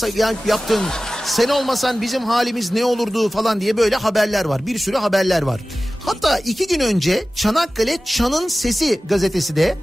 yaptın. Sen olmasan bizim halimiz ne olurdu falan diye böyle haberler var. Bir sürü haberler var. Hatta iki gün önce Çanakkale Çan'ın Sesi gazetesi de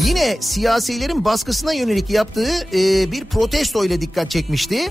yine siyasilerin baskısına yönelik yaptığı e, bir protesto ile dikkat çekmişti.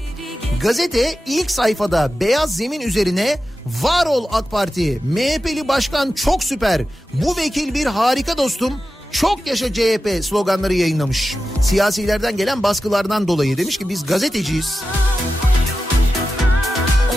Gazete ilk sayfada beyaz zemin üzerine Var ol AK Parti. MHP'li başkan çok süper. Bu vekil bir harika dostum. Çok yaşa CHP sloganları yayınlamış. Siyasilerden gelen baskılardan dolayı demiş ki biz gazeteciyiz.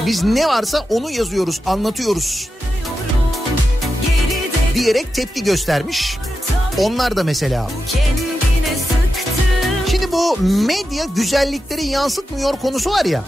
Biz ne varsa onu yazıyoruz, anlatıyoruz diyerek tepki göstermiş. Onlar da mesela. Şimdi bu medya güzellikleri yansıtmıyor konusu var ya.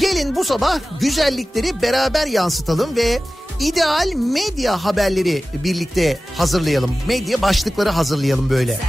Gelin bu sabah güzellikleri beraber yansıtalım ve ideal medya haberleri birlikte hazırlayalım. Medya başlıkları hazırlayalım böyle.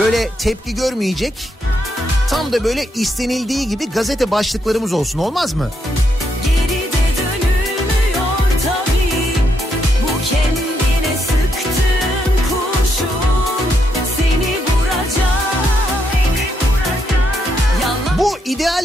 Böyle tepki görmeyecek. Tam da böyle istenildiği gibi gazete başlıklarımız olsun olmaz mı?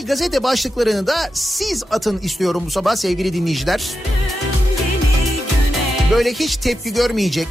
İdeal gazete başlıklarını da siz atın istiyorum bu sabah sevgili dinleyiciler. Böyle hiç tepki görmeyecek.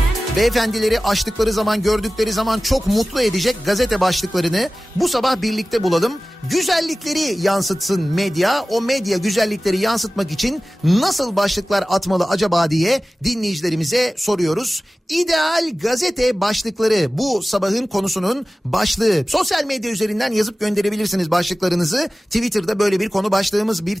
Beyefendileri açtıkları zaman gördükleri zaman çok mutlu edecek gazete başlıklarını bu sabah birlikte bulalım. Güzellikleri yansıtsın medya. O medya güzellikleri yansıtmak için nasıl başlıklar atmalı acaba diye dinleyicilerimize soruyoruz. İdeal gazete başlıkları bu sabahın konusunun başlığı. Sosyal medya üzerinden yazıp gönderebilirsiniz başlıklarınızı. Twitter'da böyle bir konu başlığımız, bir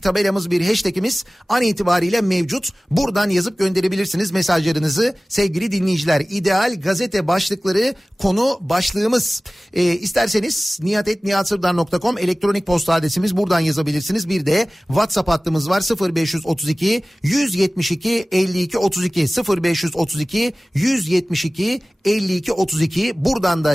tabelamız, bir hashtagimiz an itibariyle mevcut. Buradan yazıp gönderebilirsiniz mesajlarınızı sevgili dinleyiciler. İdeal gazete başlıkları konu başlığımız. Ee, isterseniz niyatetniyatsırdar.com elektronik posta adresimiz buradan yazabilirsiniz. Bir de WhatsApp hattımız var 0532 172 52 32 0532 172 52 32 buradan da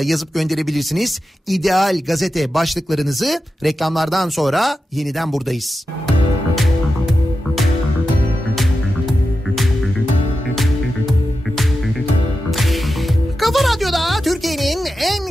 yazıp gönderebilirsiniz. İdeal gazete başlıklarınızı reklamlardan sonra yeniden buradayız. Kafa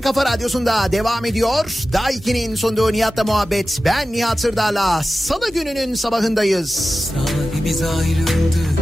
kafa radyosunda devam ediyor. Daiki'nin sunduğu Nihat'la muhabbet. Ben Nihat Sırdar'la Salı gününün sabahındayız. Sahibimiz ayrıldık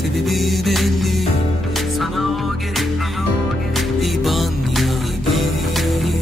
Sebebi belli Sana o gerekli İban yani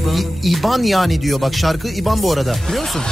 İban İ- İban yani diyor bak şarkı İban bu arada biliyor musun?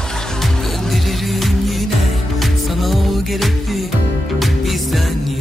gönderirim yine Sana o gerekli Bizden yok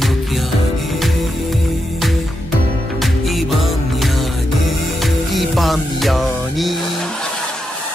İban yani.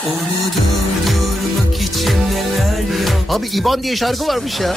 Onu durdurmak için neler yap Abi İban diye şarkı varmış ya.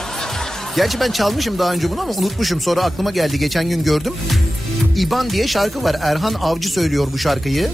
Gerçi ben çalmışım daha önce bunu ama unutmuşum. Sonra aklıma geldi geçen gün gördüm. İban diye şarkı var. Erhan Avcı söylüyor bu şarkıyı.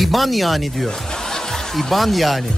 İban yani diyor. İban yani.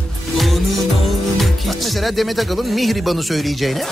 Bak mesela Demet Akalın Mihriban'ı söyleyeceğine.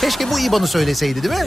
Keşke bu İban'ı söyleseydi değil mi?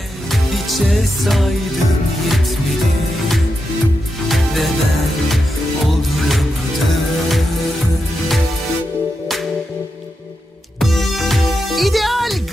hiçe saydım yetmedi Ve ben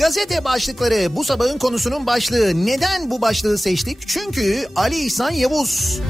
gazete başlıkları bu sabahın konusunun başlığı. Neden bu başlığı seçtik? Çünkü Ali İhsan Yavuz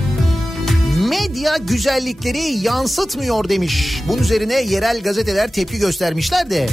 medya güzellikleri yansıtmıyor demiş. Bunun üzerine yerel gazeteler tepki göstermişler de.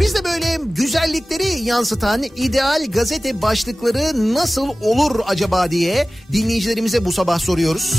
Biz de böyle güzellikleri yansıtan ideal gazete başlıkları nasıl olur acaba diye dinleyicilerimize bu sabah soruyoruz.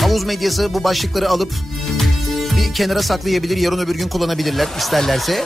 Havuz medyası bu başlıkları alıp bir kenara saklayabilir, yarın öbür gün kullanabilirler isterlerse.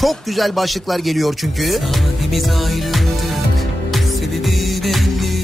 Çok güzel başlıklar geliyor çünkü. Sahibimiz ayrıldık Sebebi belli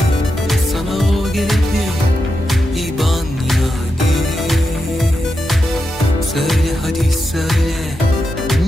Sana o gerekli İban yani Söyle hadi söyle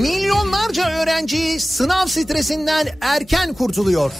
Milyonlarca öğrenci sınav stresinden erken kurtuluyor.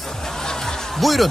Buyurun.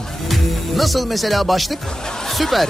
Nasıl mesela başlık? Süper.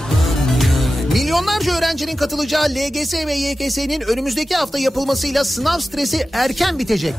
Milyonlarca öğrencinin katılacağı LGS ve YKS'nin önümüzdeki hafta yapılmasıyla sınav stresi erken bitecek.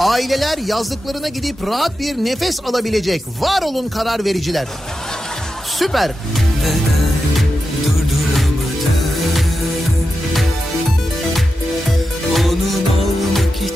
Aileler yazlıklarına gidip rahat bir nefes alabilecek. Var olun karar vericiler. Süper.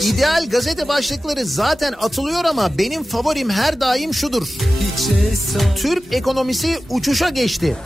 İdeal gazete başlıkları zaten atılıyor ama benim favorim her daim şudur. Türk ekonomisi uçuşa geçti.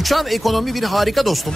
Uçan ekonomi bir harika dostum.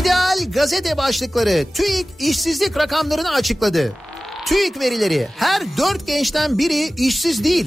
İdeal gazete başlıkları TÜİK işsizlik rakamlarını açıkladı. TÜİK verileri her dört gençten biri işsiz değil.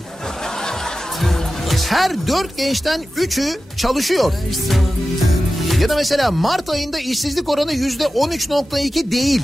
Her dört gençten üçü çalışıyor. Ya da mesela Mart ayında işsizlik oranı yüzde 13.2 değil.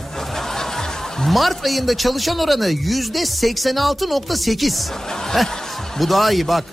Mart ayında çalışan oranı yüzde 86.8. Heh, Bu daha iyi bak.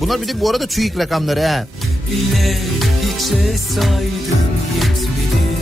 Bunlar bir de bu arada TÜİK rakamları ha. bile hiçe saydım yetmedi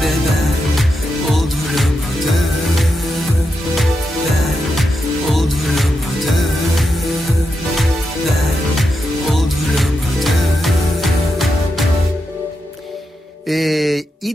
Ve ben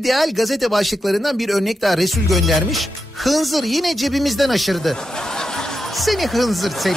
ideal gazete başlıklarından bir örnek daha Resul göndermiş. Hınzır yine cebimizden aşırdı. Seni hınzır seni.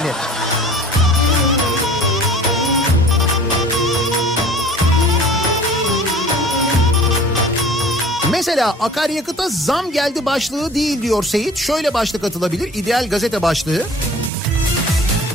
Mesela akaryakıta zam geldi başlığı değil diyor Seyit. Şöyle başlık atılabilir. İdeal gazete başlığı.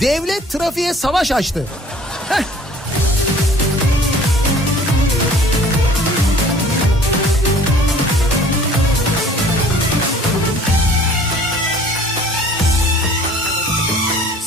Devlet trafiğe savaş açtı. Heh.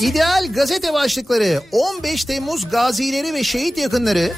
İdeal gazete başlıkları 15 Temmuz gazileri ve şehit yakınları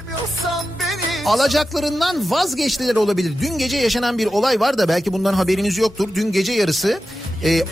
alacaklarından vazgeçtiler olabilir. Dün gece yaşanan bir olay var da belki bundan haberiniz yoktur. Dün gece yarısı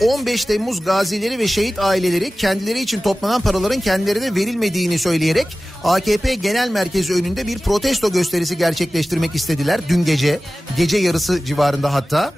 15 Temmuz gazileri ve şehit aileleri kendileri için toplanan paraların kendilerine verilmediğini söyleyerek AKP Genel Merkezi önünde bir protesto gösterisi gerçekleştirmek istediler. Dün gece gece yarısı civarında hatta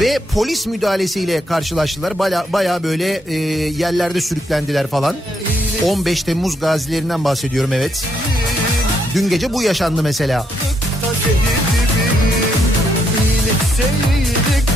ve polis müdahalesiyle karşılaştılar. Baya, baya böyle e, yerlerde sürüklendiler falan. 15 Temmuz gazilerinden bahsediyorum evet. Dün gece bu yaşandı mesela. Zehir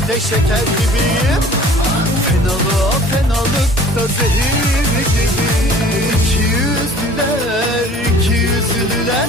iyilikte şeker gibiyim Fenalığa fenalıkta zehir gibi İki yüzlüler, iki yüzlüler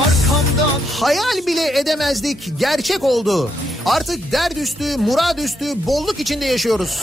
Arkamdan Hayal bile edemezdik gerçek oldu. Artık dert üstü, murad üstü, bolluk içinde yaşıyoruz.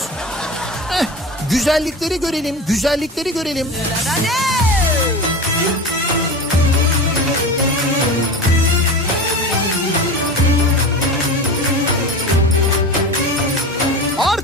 Eh, güzellikleri görelim, güzellikleri görelim.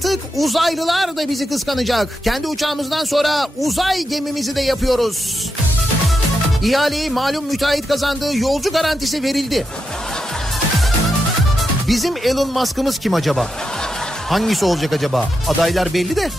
Artık uzaylılar da bizi kıskanacak. Kendi uçağımızdan sonra uzay gemimizi de yapıyoruz. İhaleyi malum müteahhit kazandı. Yolcu garantisi verildi. Bizim Elon Musk'ımız kim acaba? Hangisi olacak acaba? Adaylar belli de.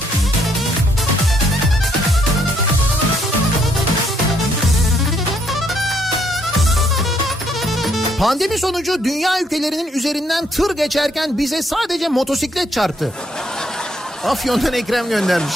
Pandemi sonucu dünya ülkelerinin üzerinden tır geçerken bize sadece motosiklet çarptı. Afyon'dan Ekrem göndermiş.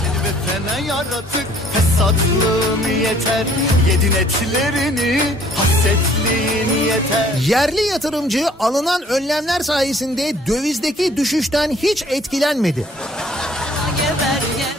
seni ve fena yaratık Fesatlığın yeter. Yedin etlerini Hasretliğin yeter. Yerli yatırımcı alınan önlemler sayesinde dövizdeki düşüşten hiç etkilenmedi.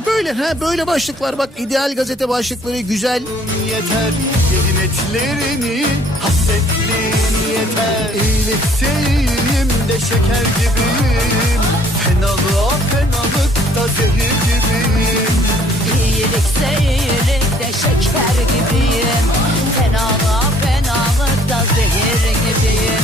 Böyle ha böyle başlıklar. Bak ideal gazete başlıkları güzel. yeter. Yedin etlerini Hasretliğin yeter. İyiyim de şeker gibiyim Fenalığa fenalıkta zehir gibiyim iyilik de şeker gibiyim Fenalığa fenalıkta zehir gibiyim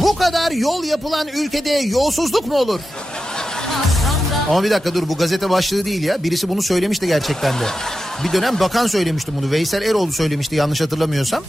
Bu kadar yol yapılan ülkede yolsuzluk mu olur? Ama bir dakika dur bu gazete başlığı değil ya. Birisi bunu söylemişti gerçekten de. Bir dönem bakan söylemişti bunu. Veysel Eroğlu söylemişti yanlış hatırlamıyorsam.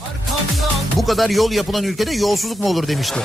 Bu kadar yol yapılan ülkede yolsuzluk mu olur demişti.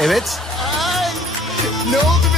Evet. Ay, ne oldu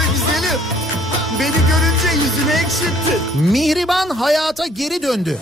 ekşittin. Mihriban hayata geri döndü.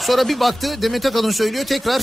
Sonra bir baktı Demet Akalın söylüyor tekrar.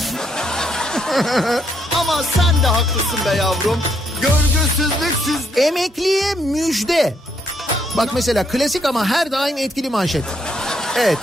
Ama sen de haklısın be yavrum. Görgüsüzlük siz Emekliye müjde. Bak mesela klasik ama her daim etkili manşet. Evet.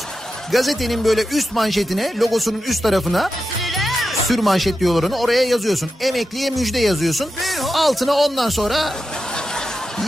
Gazetenin böyle üst manşetine, logosunun üst tarafına sür manşet diyorlar onu. Oraya yazıyorsun. Emekliye müjde yazıyorsun. Altına ondan sonra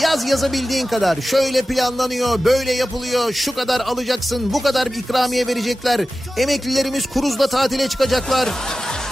yaz yazabildiğin kadar. Şöyle planlanıyor, böyle yapılıyor, şu kadar alacaksın, bu kadar ikramiye verecekler. Emeklilerimiz kuruzla tatile çıkacaklar.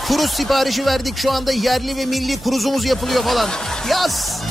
Kuruz siparişi verdik şu anda yerli ve milli kuruzumuz yapılıyor falan. Yaz.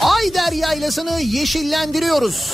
Ayder yaylasını yeşillendiriyoruz.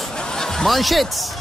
Manşet.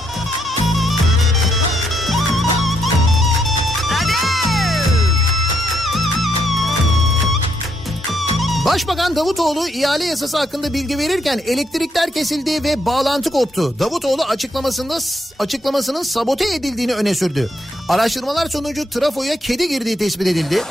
Başbakan Davutoğlu ihale yasası hakkında bilgi verirken elektrikler kesildi ve bağlantı koptu. Davutoğlu açıklamasında açıklamasının sabote edildiğini öne sürdü. Araştırmalar sonucu trafoya kedi girdiği tespit edildi.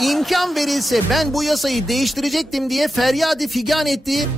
İmkan verilse ben bu yasayı değiştirecektim diye feryadi figan etti.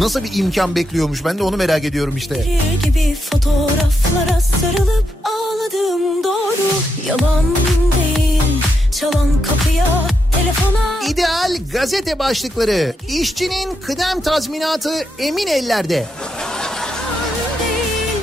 Nasıl bir imkan bekliyormuş ben de onu merak ediyorum işte. gibi fotoğraflara sarılıp ağladım doğru Yalan değil çalan kapıya telefona İdeal gazete başlıkları. İşçinin kıdem tazminatı emin ellerde.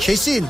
Kesin.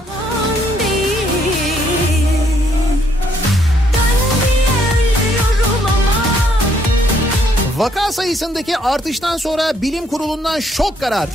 Vaka sayısındaki artıştan sonra bilim kurulundan şok karar.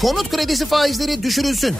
Konut kredisi faizleri düşürülsün.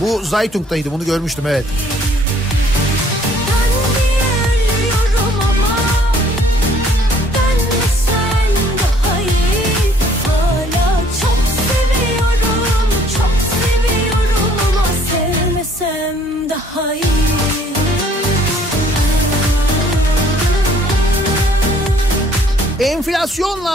Bu Zaytung'daydı bunu görmüştüm evet. Ben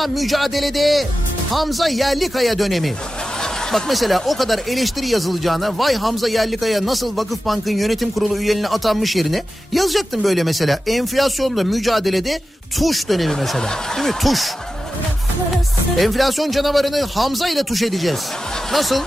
Mücadelede Hamza Yerlikaya dönemi. Bak mesela o kadar eleştiri yazılacağına vay Hamza Yerlikaya nasıl Vakıfbank'ın yönetim kurulu üyeliğine atanmış yerine yazacaktım böyle mesela. Enflasyonla mücadelede tuş dönemi mesela. Değil mi? Tuş. Enflasyon canavarını Hamza ile tuş edeceğiz. Nasıl?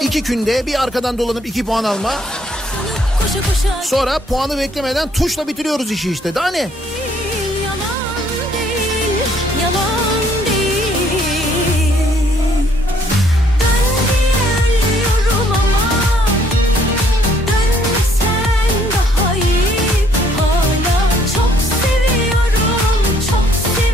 İki günde bir arkadan dolanıp iki puan alma. Sonra puanı beklemeden tuşla bitiriyoruz işi işte. Daha ne?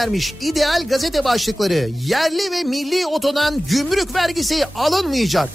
Bilal göndermiş ideal gazete başlıkları. Yerli ve milli otodan gümrük vergisi alınmayacak.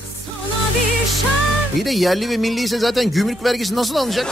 Bir İyi de yerli ve milli ise zaten gümrük vergisi nasıl alınacak?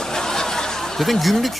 Zaten gümrük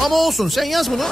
ama olsun sen yaz bunu.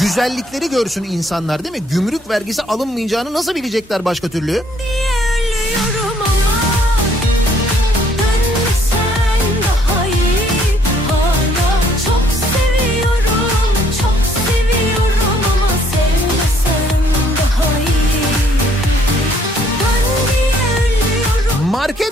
Güzellikleri görsün insanlar değil mi? Gümrük vergisi alınmayacağını nasıl bilecekler başka türlü? diye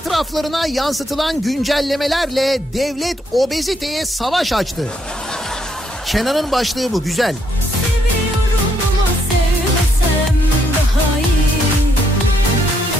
raflarına yansıtılan güncellemelerle devlet obeziteye savaş açtı. Kenan'ın başlığı bu güzel.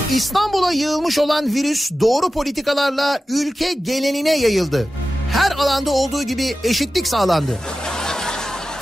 İstanbul'a yığılmış olan virüs doğru politikalarla ülke gelenine yayıldı. Her alanda olduğu gibi eşitlik sağlandı.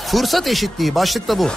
Fırsat eşitliği başlıkta bu.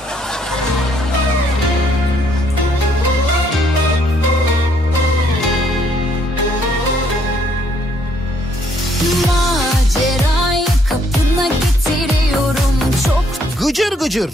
Gıcır gıcır.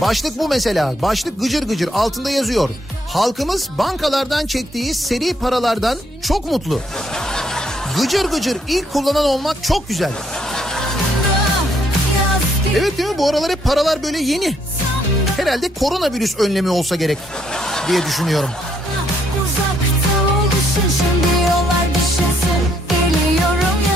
Başlık bu mesela. Başlık gıcır gıcır. Altında yazıyor. Halkımız bankalardan çektiği seri paralardan çok mutlu. Gıcır gıcır ilk kullanan olmak çok güzel. Evet değil mi? Bu aralar hep paralar böyle yeni. Herhalde koronavirüs önlemi olsa gerek diye düşünüyorum.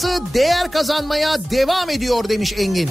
Lirası değer kazanmaya devam ediyor demiş Engin.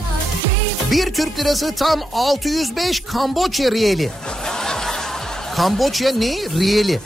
Bir Türk lirası tam 605 Kamboçya riyeli. Kamboçya ne? Riyeli.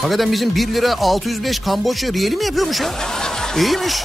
Hakikaten bizim 1 lira 605 Kamboçya riyeli mi yapıyormuş ya? İyiymiş.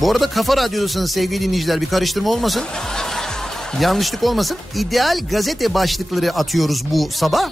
Bu arada Kafa Radyo'dasınız sevgili dinleyiciler bir karıştırma olmasın. Yanlışlık olmasın. İdeal gazete başlıkları atıyoruz bu sabah.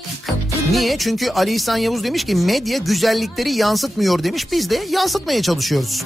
Niye? Çünkü Ali İhsan Yavuz demiş ki medya güzellikleri yansıtmıyor demiş. Biz de yansıtmaya çalışıyoruz.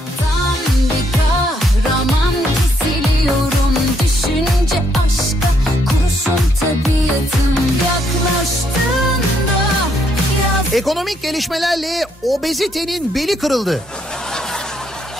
Ekonomik gelişmelerle obezitenin beli kırıldı.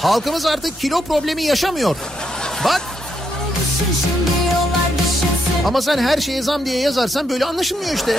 Halkımız artık kilo problemi yaşamıyor. Bak ama sen her şeye zam diye yazarsan böyle anlaşılmıyor işte.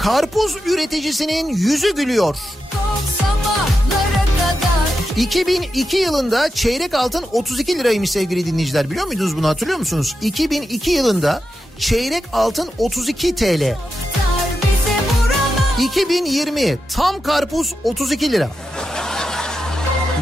Karpuz üreticisinin yüzü gülüyor. Kalk sabahlara kadar 2002 yılında çeyrek altın 32 liraymış sevgili dinleyiciler. Biliyor muydunuz bunu hatırlıyor musunuz? 2002 yılında çeyrek altın 32 TL. Tar bize vuramaz 2020 tam karpuz 32 lira.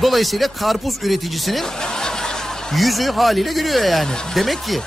Dolayısıyla karpuz üreticisinin yüzü haliyle gülüyor yani. Demek ki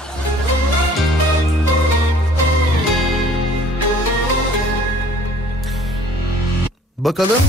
Bakalım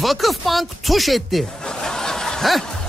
Vakıfbank tuş etti. Heh.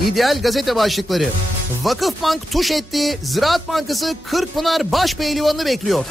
İdeal gazete başlıkları. Vakıfbank tuş etti. Ziraat Bankası Kırkpınar Başpehlivanı bekliyor.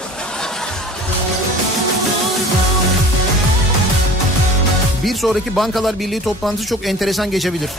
Bir sonraki Bankalar Birliği toplantısı çok enteresan geçebilir.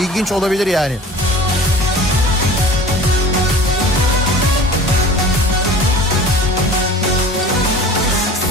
İlginç olabilir yani.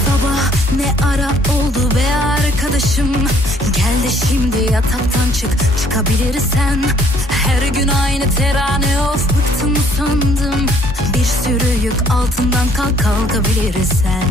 Sabah ne ara oldu be arkadaşım Gel de şimdi yataktan çık. Çıkabilirsen Her gün aynı terane. Of bıktım sandım Bir sürü yük altından kalk kalkabilirsen.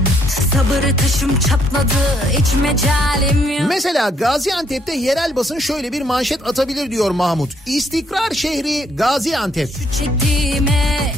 Sabır taşım çatladı hiç mecalim yok. Mesela Gaziantep'te yerel basın şöyle bir manşet atabilir diyor Mahmut. İstikrar şehri Gaziantep.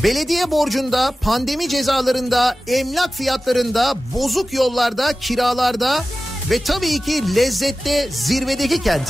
Belediye borcunda, pandemi cezalarında, emlak fiyatlarında, bozuk yollarda, kiralarda ve tabii ki lezzette zirvedeki kent.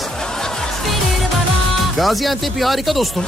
Gaziantep bir harika dostum.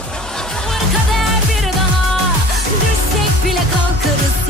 Kader bir daha Düşsek bile kalkarız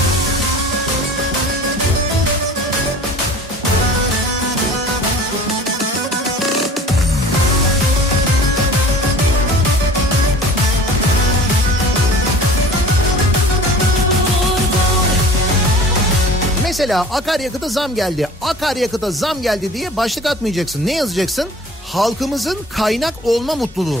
Mesela akaryakıta zam geldi. Akaryakıta zam geldi diye başlık atmayacaksın. Ne yazacaksın? Halkımızın kaynak olma mutluluğu.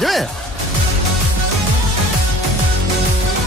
Değil mi?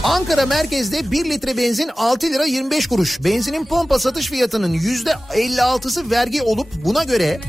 Ankara merkezde 1 litre benzin 6 lira 25 kuruş. Benzinin pompa satış fiyatının %56'sı vergi olup buna göre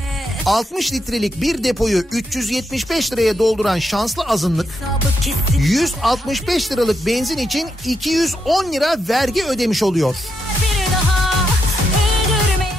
60 litrelik bir depoyu 375 liraya dolduran şanslı azınlık Hesabı kesin 165 liralık benzin için 210 lira vergi ödemiş oluyor.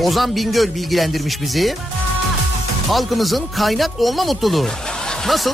Ozan Bingöl bilgilendirmiş bizi. Halkımızın kaynak olma mutluluğu. Nasıl?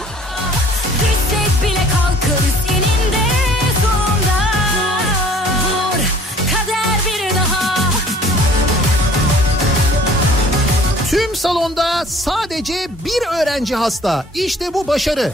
Salonda sadece bir öğrenci hasta. İşte bu başarı.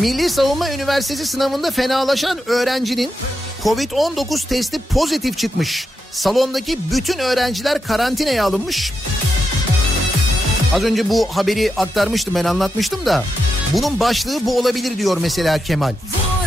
Milli Savunma Üniversitesi sınavında fenalaşan öğrencinin Covid-19 testi pozitif çıkmış. Salondaki bütün öğrenciler karantinaya alınmış. Az önce bu haberi aktarmıştım ben anlatmıştım da. Bunun başlığı bu olabilir diyor mesela Kemal. Vur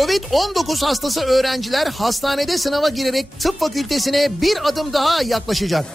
Covid-19 hastası öğrenciler hastanede sınava girerek tıp fakültesine bir adım daha yaklaşacak.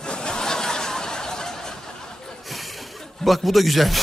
Bak bu da güzelmiş.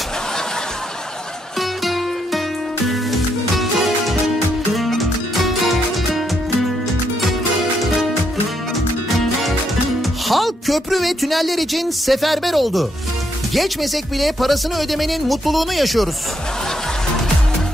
Halk köprü ve tüneller için seferber oldu. Geçmesek bile parasını ödemenin mutluluğunu yaşıyoruz.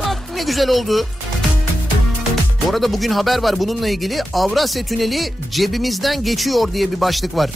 Bak ne güzel oldu. Bu arada bugün haber var bununla ilgili. Avrasya Tüneli cebimizden geçiyor diye bir başlık var.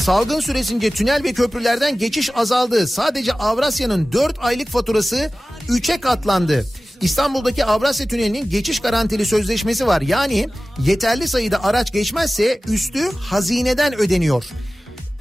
Salgın süresince tünel ve köprülerden geçiş azaldı. Sadece Avrasya'nın 4 aylık faturası 3'e katlandı. İstanbul'daki Avrasya Tüneli'nin geçiş garantili sözleşmesi var. Yani yeterli sayıda araç geçmezse üstü hazineden ödeniyor.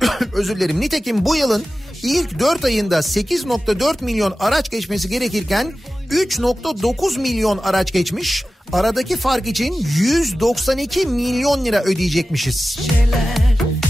Özür dilerim. Nitekim bu yılın ilk 4 ayında 8.4 milyon araç geçmesi gerekirken 3.9 milyon araç geçmiş. Aradaki fark için 192 milyon lira ödeyecekmişiz.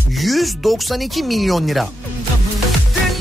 192 milyon lira.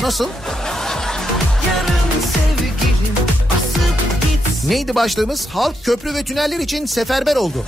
Nasıl? Neydi başlığımız? Halk köprü ve tüneller için seferber oldu.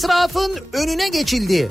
İsrafın önüne geçildi.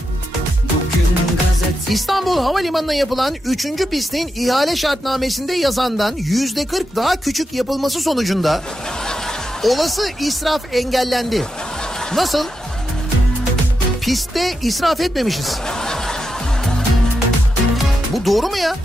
İstanbul Havalimanı'na yapılan 3. pistin ihale şartnamesinde yazandan %40 daha küçük yapılması sonucunda olası israf engellendi. Nasıl? Pistte israf etmemişiz. Bu doğru mu ya?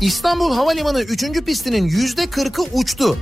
İstanbul Havalimanı 3. pistinin %40'ı uçtu.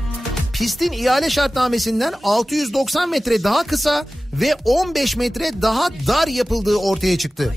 Pistin ihale şartnamesinden 690 metre daha kısa ve 15 metre daha dar yapıldığı ortaya çıktı.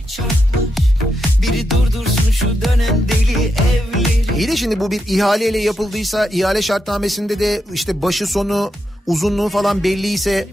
biri durdursun şu dönen deli evleri İyi de şimdi bu bir ihaleyle yapıldıysa ihale şartnamesinde de işte başı sonu uzunluğu falan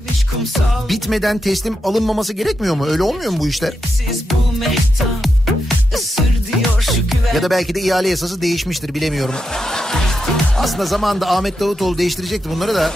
Miş kumsal bitmeden teslim alınmaması gerekmiyor mu? Öyle olmuyor mu bu işler? Ya da belki de ihale yasası değişmiştir bilemiyorum. Aslında zamanında Ahmet Davutoğlu değiştirecekti bunları da.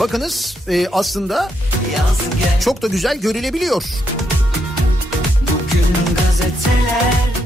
Bakınız e, aslında çok da güzel görülebiliyor.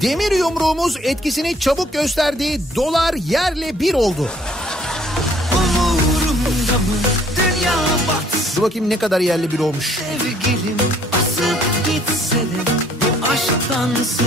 Demir yumruğumuz etkisini çabuk gösterdi. Dolar yerle bir oldu. Dur bakayım ne kadar yerle bir olmuş. sevgilim asıp gitse de bu aşk dansı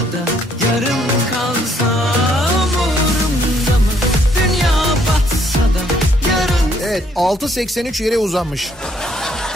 Evet 6.83 yere uzanmış.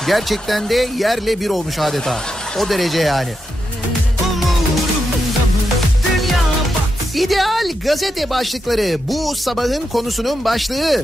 Gerçekten de yerle bir olmuş adeta. O derece yani. İdeal gazete başlıkları bu sabahın konusunun başlığı.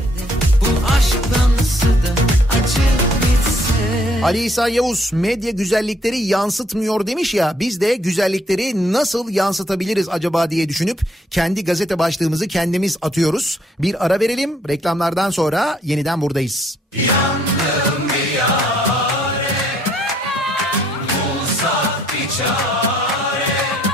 Ali İsa Yavuz medya güzellikleri yansıtmıyor demiş ya biz de güzellikleri nasıl yansıtabiliriz acaba diye düşünüp kendi gazete başlığımızı kendimiz atıyoruz. Bir ara verelim reklamlardan sonra yeniden buradayız. Faydasız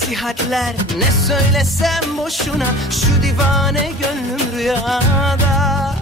nasihatler ne söylesem boşuna Şu divane gönlüm rüyada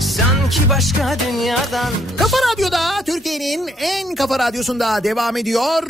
Sanki başka dünyadan Kafa Radyo'da Türkiye'nin en kafa radyosunda devam ediyor.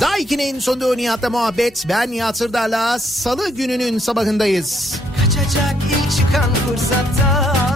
Daiki'nin sonunda Nihat'la muhabbet. Ben Nihat Sırdar'la salı gününün sabahındayız. Kaçacak ilk çıkan fırsatta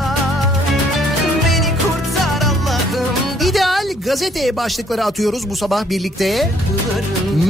İdeal gazete başlıkları atıyoruz bu sabah birlikte.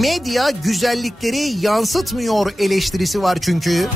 Medya güzellikleri yansıtmıyor eleştirisi var çünkü.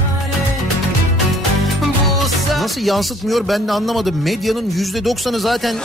Nasıl yansıtmıyor ben de anlamadım. Medyanın yüzde doksanı zaten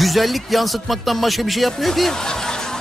güzellik yansıtmaktan başka bir şey yapmıyor ki.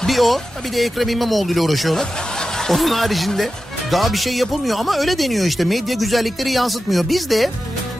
Bir o bir de Ekrem İmamoğlu ile uğraşıyorlar. Onun haricinde daha bir şey yapılmıyor ama öyle deniyor işte medya güzellikleri yansıtmıyor. Biz de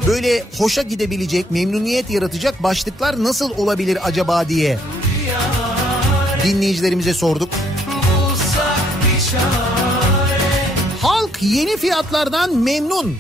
böyle hoşa gidebilecek, memnuniyet yaratacak başlıklar nasıl olabilir acaba diye dinleyicilerimize sorduk. Halk yeni fiyatlardan memnun.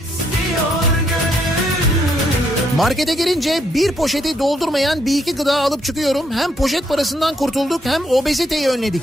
Markete girince bir poşeti doldurmayan bir iki gıda alıp çıkıyorum. Hem poşet parasından kurtulduk hem obeziteyi önledik.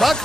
Bak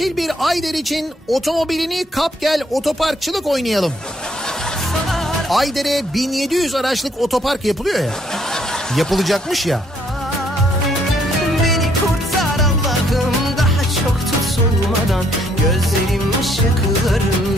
yeşil bir Ayder için otomobilini kap gel otoparkçılık oynayalım. Ayder'e 1700 araçlık otopark yapılıyor ya. Yapılacakmış ya. Beni kurtar Allah'ım daha çok tutulmadan Gözlerim ışıklarında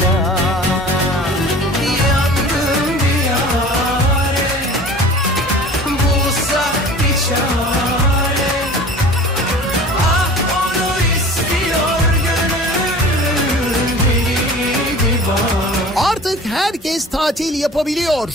herkes tatil yapabiliyor.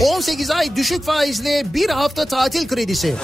18 ay düşük faizle bir hafta tatil kredisi.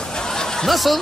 Nasıl?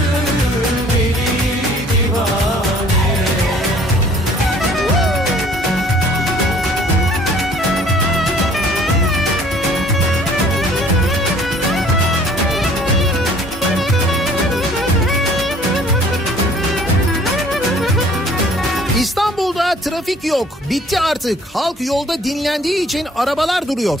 Artık. Halk yolda dinlendiği için arabalar duruyor.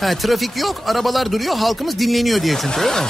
Ha, trafik yok, arabalar duruyor, halkımız dinleniyor diye çünkü öyle mi?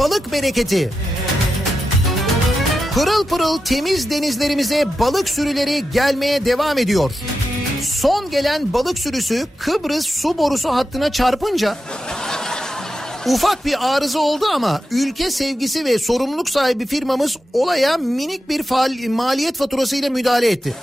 Balık bereketi. Pırıl pırıl temiz denizlerimize balık sürüleri gelmeye devam ediyor. Son gelen balık sürüsü Kıbrıs su borusu hattına çarpınca ufak bir arıza oldu ama ülke sevgisi ve sorumluluk sahibi firmamız olaya minik bir faal, maliyet faturasıyla müdahale etti.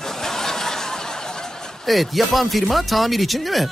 Evet yapan firma tamir için değil mi?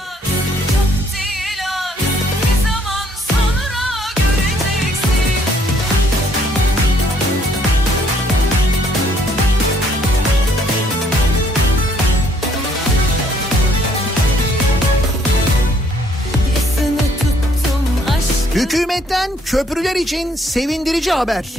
Hükümetten köprüler için sevindirici haber.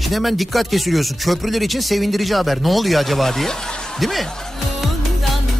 Şimdi hemen dikkat kesiliyorsun. Köprüler için sevindirici haber. Ne oluyor acaba diye. Değil mi?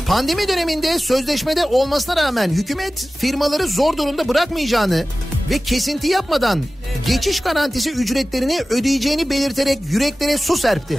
Pandemi döneminde sözleşmede olmasına rağmen hükümet firmaları zor durumda bırakmayacağını ve kesinti yapmadan geçiş garantisi ücretlerini ödeyeceğini belirterek yüreklere su serpti.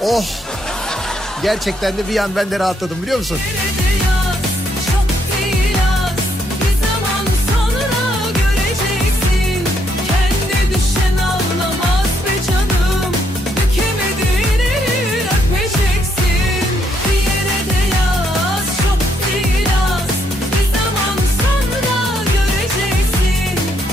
Oh! Gerçekten de bir an ben de rahatladım biliyor musun?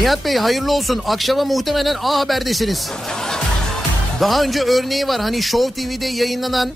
Nihat Bey hayırlı olsun. Akşama muhtemelen A Haber'desiniz. Daha önce örneği var. Hani Show TV'de yayınlanan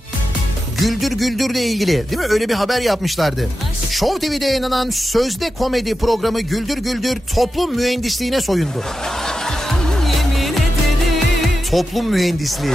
Güldür Güldür'le ilgili değil mi? Öyle bir haber yapmışlardı. Show TV'de yayınlanan sözde komedi programı Güldür Güldür toplum mühendisliğine soyundu. Toplum mühendisliği.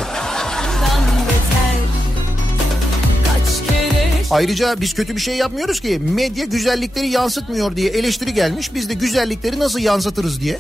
Ayrıca biz kötü bir şey yapmıyoruz ki. Medya güzellikleri yansıtmıyor diye eleştiri gelmiş. Biz de güzellikleri nasıl yansıtırız diye.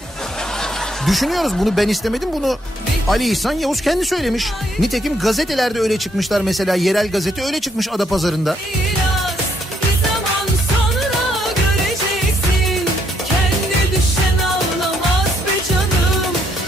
Düşünüyoruz bunu ben istemedim bunu Ali İhsan Yavuz kendi söylemiş. Nitekim gazetelerde öyle çıkmışlar mesela yerel gazete öyle çıkmış Adapazarı'nda.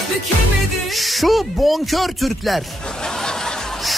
Bükemedi. Şu bonkör Türkler.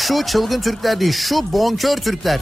Şu çılgın Türkler değil şu bonkör Türkler.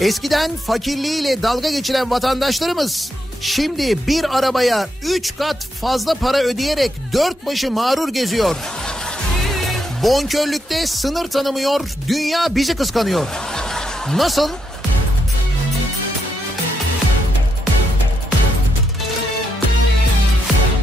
Eskiden fakirliğiyle dalga geçilen vatandaşlarımız Şimdi bir arabaya 3 kat fazla para ödeyerek dört başı mağrur geziyor. Bonkörlükte sınır tanımıyor, dünya bizi kıskanıyor. Nasıl?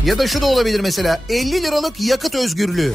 Ya da şu da olabilir mesela 50 liralık yakıt özgürlüğü.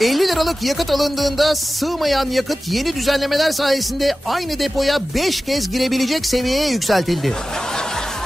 50 liralık yakıt alındığında sığmayan yakıt yeni düzenlemeler sayesinde aynı depoya 5 kez girebilecek seviyeye yükseltildi.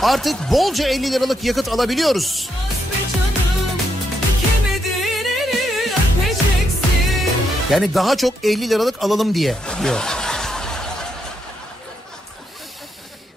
Artık bolca 50 liralık yakıt alabiliyoruz. Yani daha çok 50 liralık alalım diye diyor.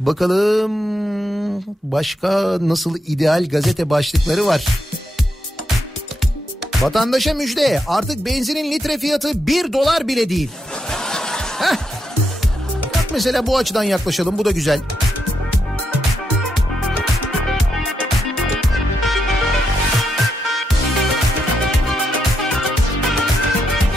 Bakalım başka nasıl ideal gazete başlıkları var. Vatandaşa müjde artık benzinin litre fiyatı 1 dolar bile değil. Heh. Bak mesela bu açıdan yaklaşalım bu da güzel.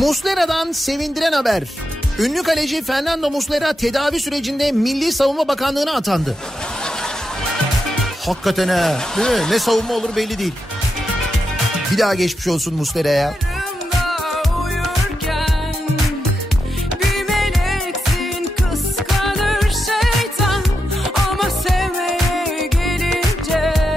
Muslera'dan sevindiren haber. Ünlü kaleci Fernando Muslera tedavi sürecinde Milli Savunma Bakanlığı'na atandı. Hakikaten ha. Ne savunma olur belli değil. Bir daha geçmiş olsun Muslera'ya.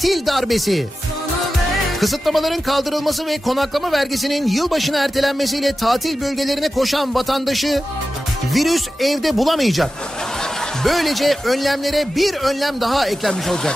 Tatil darbesi. Kısıtlamaların kaldırılması ve konaklama vergisinin yılbaşına ertelenmesiyle tatil bölgelerine koşan vatandaşı virüs evde bulamayacak. Böylece önlemlere bir önlem daha eklenmiş olacak.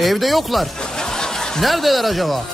Evde yoklar. Neredeler acaba?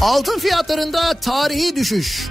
Altın fiyatlarında tarihi düşüş.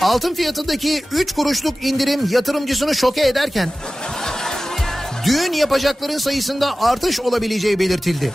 Altın fiyatındaki 3 kuruşluk indirim yatırımcısını şoke ederken düğün yapacakların sayısında artış olabileceği belirtildi.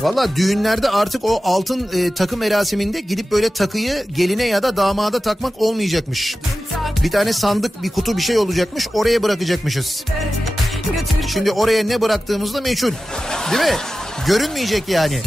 Valla düğünlerde artık o altın e, takım merasiminde gidip böyle takıyı geline ya da damada takmak olmayacakmış. Bir tane sandık bir kutu bir şey olacakmış oraya bırakacakmışız. Şimdi oraya ne bıraktığımız da meçhul. Değil mi? Görünmeyecek yani.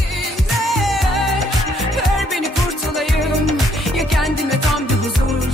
Ya kendime tam bir huzur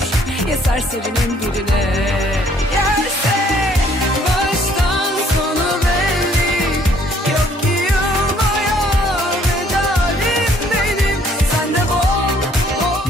Ya serserinin birine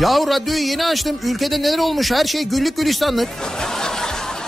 Yahu radyoyu yeni açtım. Ülkede neler olmuş her şey güllük gülistanlık.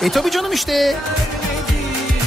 E tabi canım işte.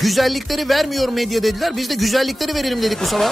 Güzellikleri vermiyor medya dediler. Biz de güzellikleri verelim dedik bu sabah.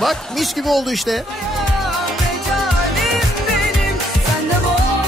Bak mis gibi oldu işte.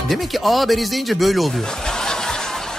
Demek ki A Haber izleyince böyle oluyor.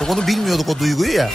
Onu bilmiyorduk o duyguyu ya.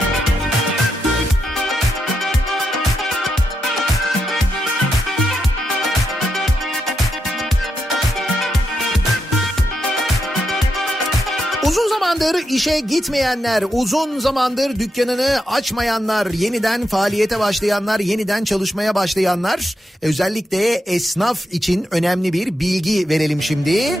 İşe gitmeyenler, uzun zamandır dükkanını açmayanlar, yeniden faaliyete başlayanlar, yeniden çalışmaya başlayanlar, özellikle esnaf için önemli bir bilgi verelim şimdi.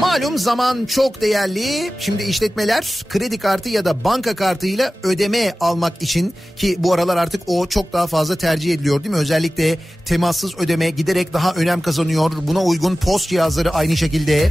Malum zaman çok değerli. Şimdi işletmeler kredi kartı ya da banka kartıyla ödeme almak için ki bu aralar artık o çok daha fazla tercih ediliyor değil mi? Özellikle temassız ödeme giderek daha önem kazanıyor. Buna uygun post cihazları aynı şekilde.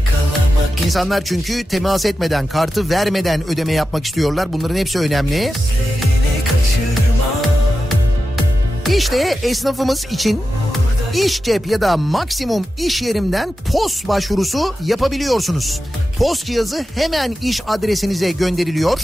İnsanlar çünkü temas etmeden, kartı vermeden ödeme yapmak istiyorlar. Bunların hepsi önemli. İşte esnafımız için İş cep ya da maksimum iş yerimden post başvurusu yapabiliyorsunuz. Post cihazı hemen iş adresinize gönderiliyor.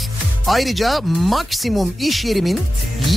Ayrıca maksimum iş yerimin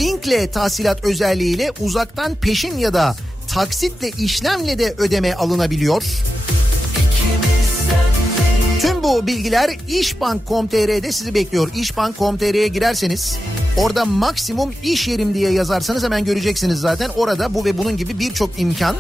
linkle tahsilat özelliğiyle uzaktan peşin ya da taksitle işlemle de ödeme alınabiliyor. Tüm bu bilgiler işbank.com.tr'de sizi bekliyor. İşbank.com.tr'ye girerseniz orada maksimum iş yerim diye yazarsanız hemen göreceksiniz zaten. Orada bu ve bunun gibi birçok imkan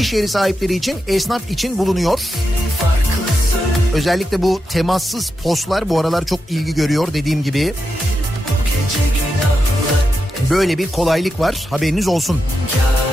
iş yeri sahipleri için, esnaf için bulunuyor. Özellikle bu temassız postlar bu aralar çok ilgi görüyor dediğim gibi. Böyle bir kolaylık var haberiniz olsun. Kafesinin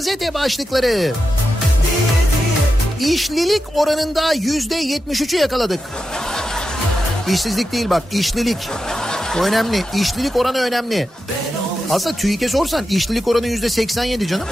gazete başlıkları. İşlilik oranında yüzde 73'ü yakaladık. İşsizlik değil bak işlilik. O önemli. İşlilik oranı önemli. Aslında TÜİK'e sorsan işlilik oranı yüzde 87 canım.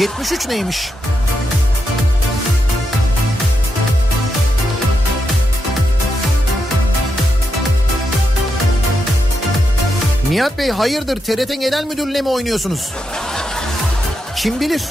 73 neymiş? Nihat Bey hayırdır TRT Genel Müdürlüğü'ne mi oynuyorsunuz? Kim bilir?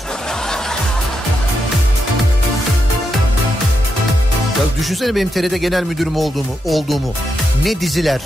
Ya düşünsene benim TRT Genel Müdürüm olduğumu, olduğumu. Ne diziler,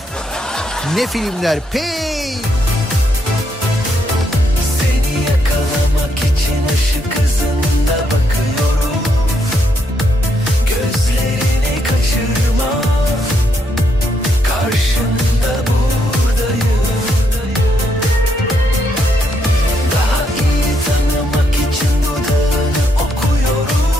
ne filmler. Pey!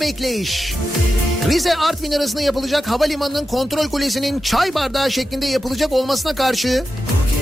Bekleyiş. Rize Artvin arasında yapılacak havalimanının kontrol kulesinin çay bardağı şeklinde yapılacak olmasına karşı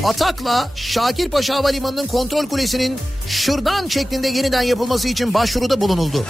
Atak'la Şakirpaşa Havalimanı'nın kontrol kulesinin şırdan şeklinde yeniden yapılması için başvuruda bulunuldu.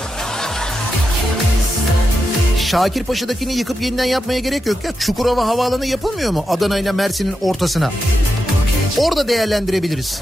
Şakirpaşa'dakini yıkıp yeniden yapmaya gerek yok ya. Çukurova Havaalanı yapılmıyor mu Adana ile Mersin'in ortasına? Orada değerlendirebiliriz.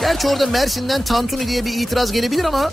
Gerçi orada Mersin'den Tantuni diye bir itiraz gelebilir ama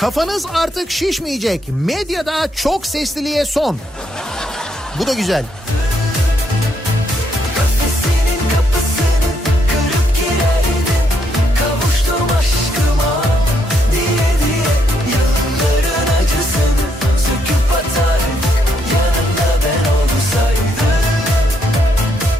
kafanız artık şişmeyecek. Medyada çok sesliliğe son. Bu da güzel.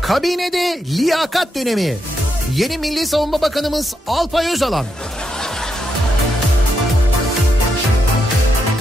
Kabinede liyakat dönemi. Yeni Milli Savunma Bakanımız Alpay Özalan.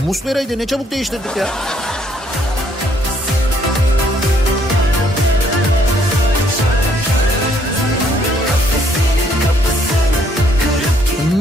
Muslera'yı ne çabuk değiştirdik ya.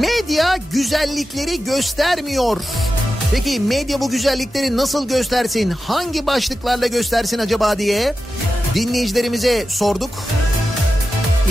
Medya güzellikleri göstermiyor. Peki medya bu güzellikleri nasıl göstersin? Hangi başlıklarla göstersin acaba diye dinleyicilerimize sorduk.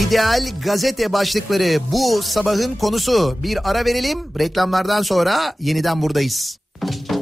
İdeal gazete başlıkları bu sabahın konusu. Bir ara verelim. Reklamlardan sonra yeniden buradayız. Thank you.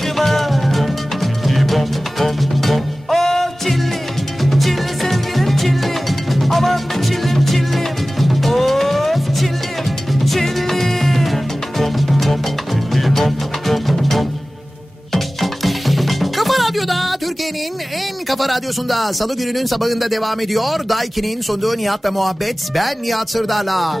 Radyosunda salı gününün sabahında devam ediyor. Daiki'nin sunduğu Nihat'la muhabbet. Ben Nihat Sırdar'la.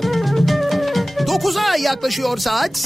9'a yaklaşıyor saat.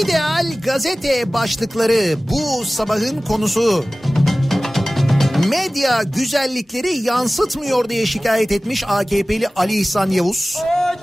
İdeal gazete başlıkları bu sabahın konusu. Medya güzellikleri yansıtmıyor diye şikayet etmiş AKP'li Ali İhsan Yavuz.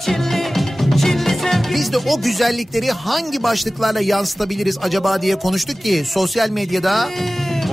Çilli Çilli Biz de o güzellikleri hangi başlıklarla yansıtabiliriz acaba diye konuştuk ki sosyal medyada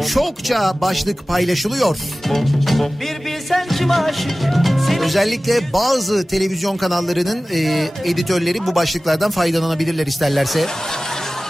çokça başlık paylaşılıyor. Bir bilsen kim aşık Özellikle bazı televizyon kanallarının e, editörleri bu başlıklardan faydalanabilirler isterlerse.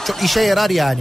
Çok işe yarar yani.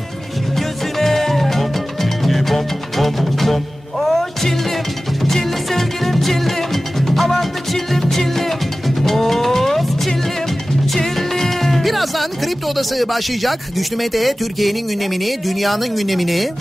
Odası başlayacak. Güçlü Mete Türkiye'nin gündemini, dünyanın gündemini,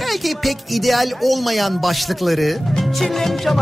belki pek ideal olmayan başlıkları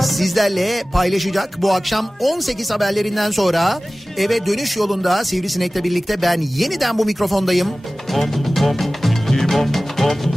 sizlerle paylaşacak. Bu akşam 18 haberlerinden sonra eve dönüş yolunda Sivrisinek'le birlikte ben yeniden bu mikrofondayım.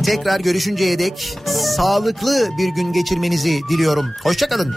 Tekrar görüşünceye dek sağlıklı bir gün geçirmenizi diliyorum. Hoşçakalın.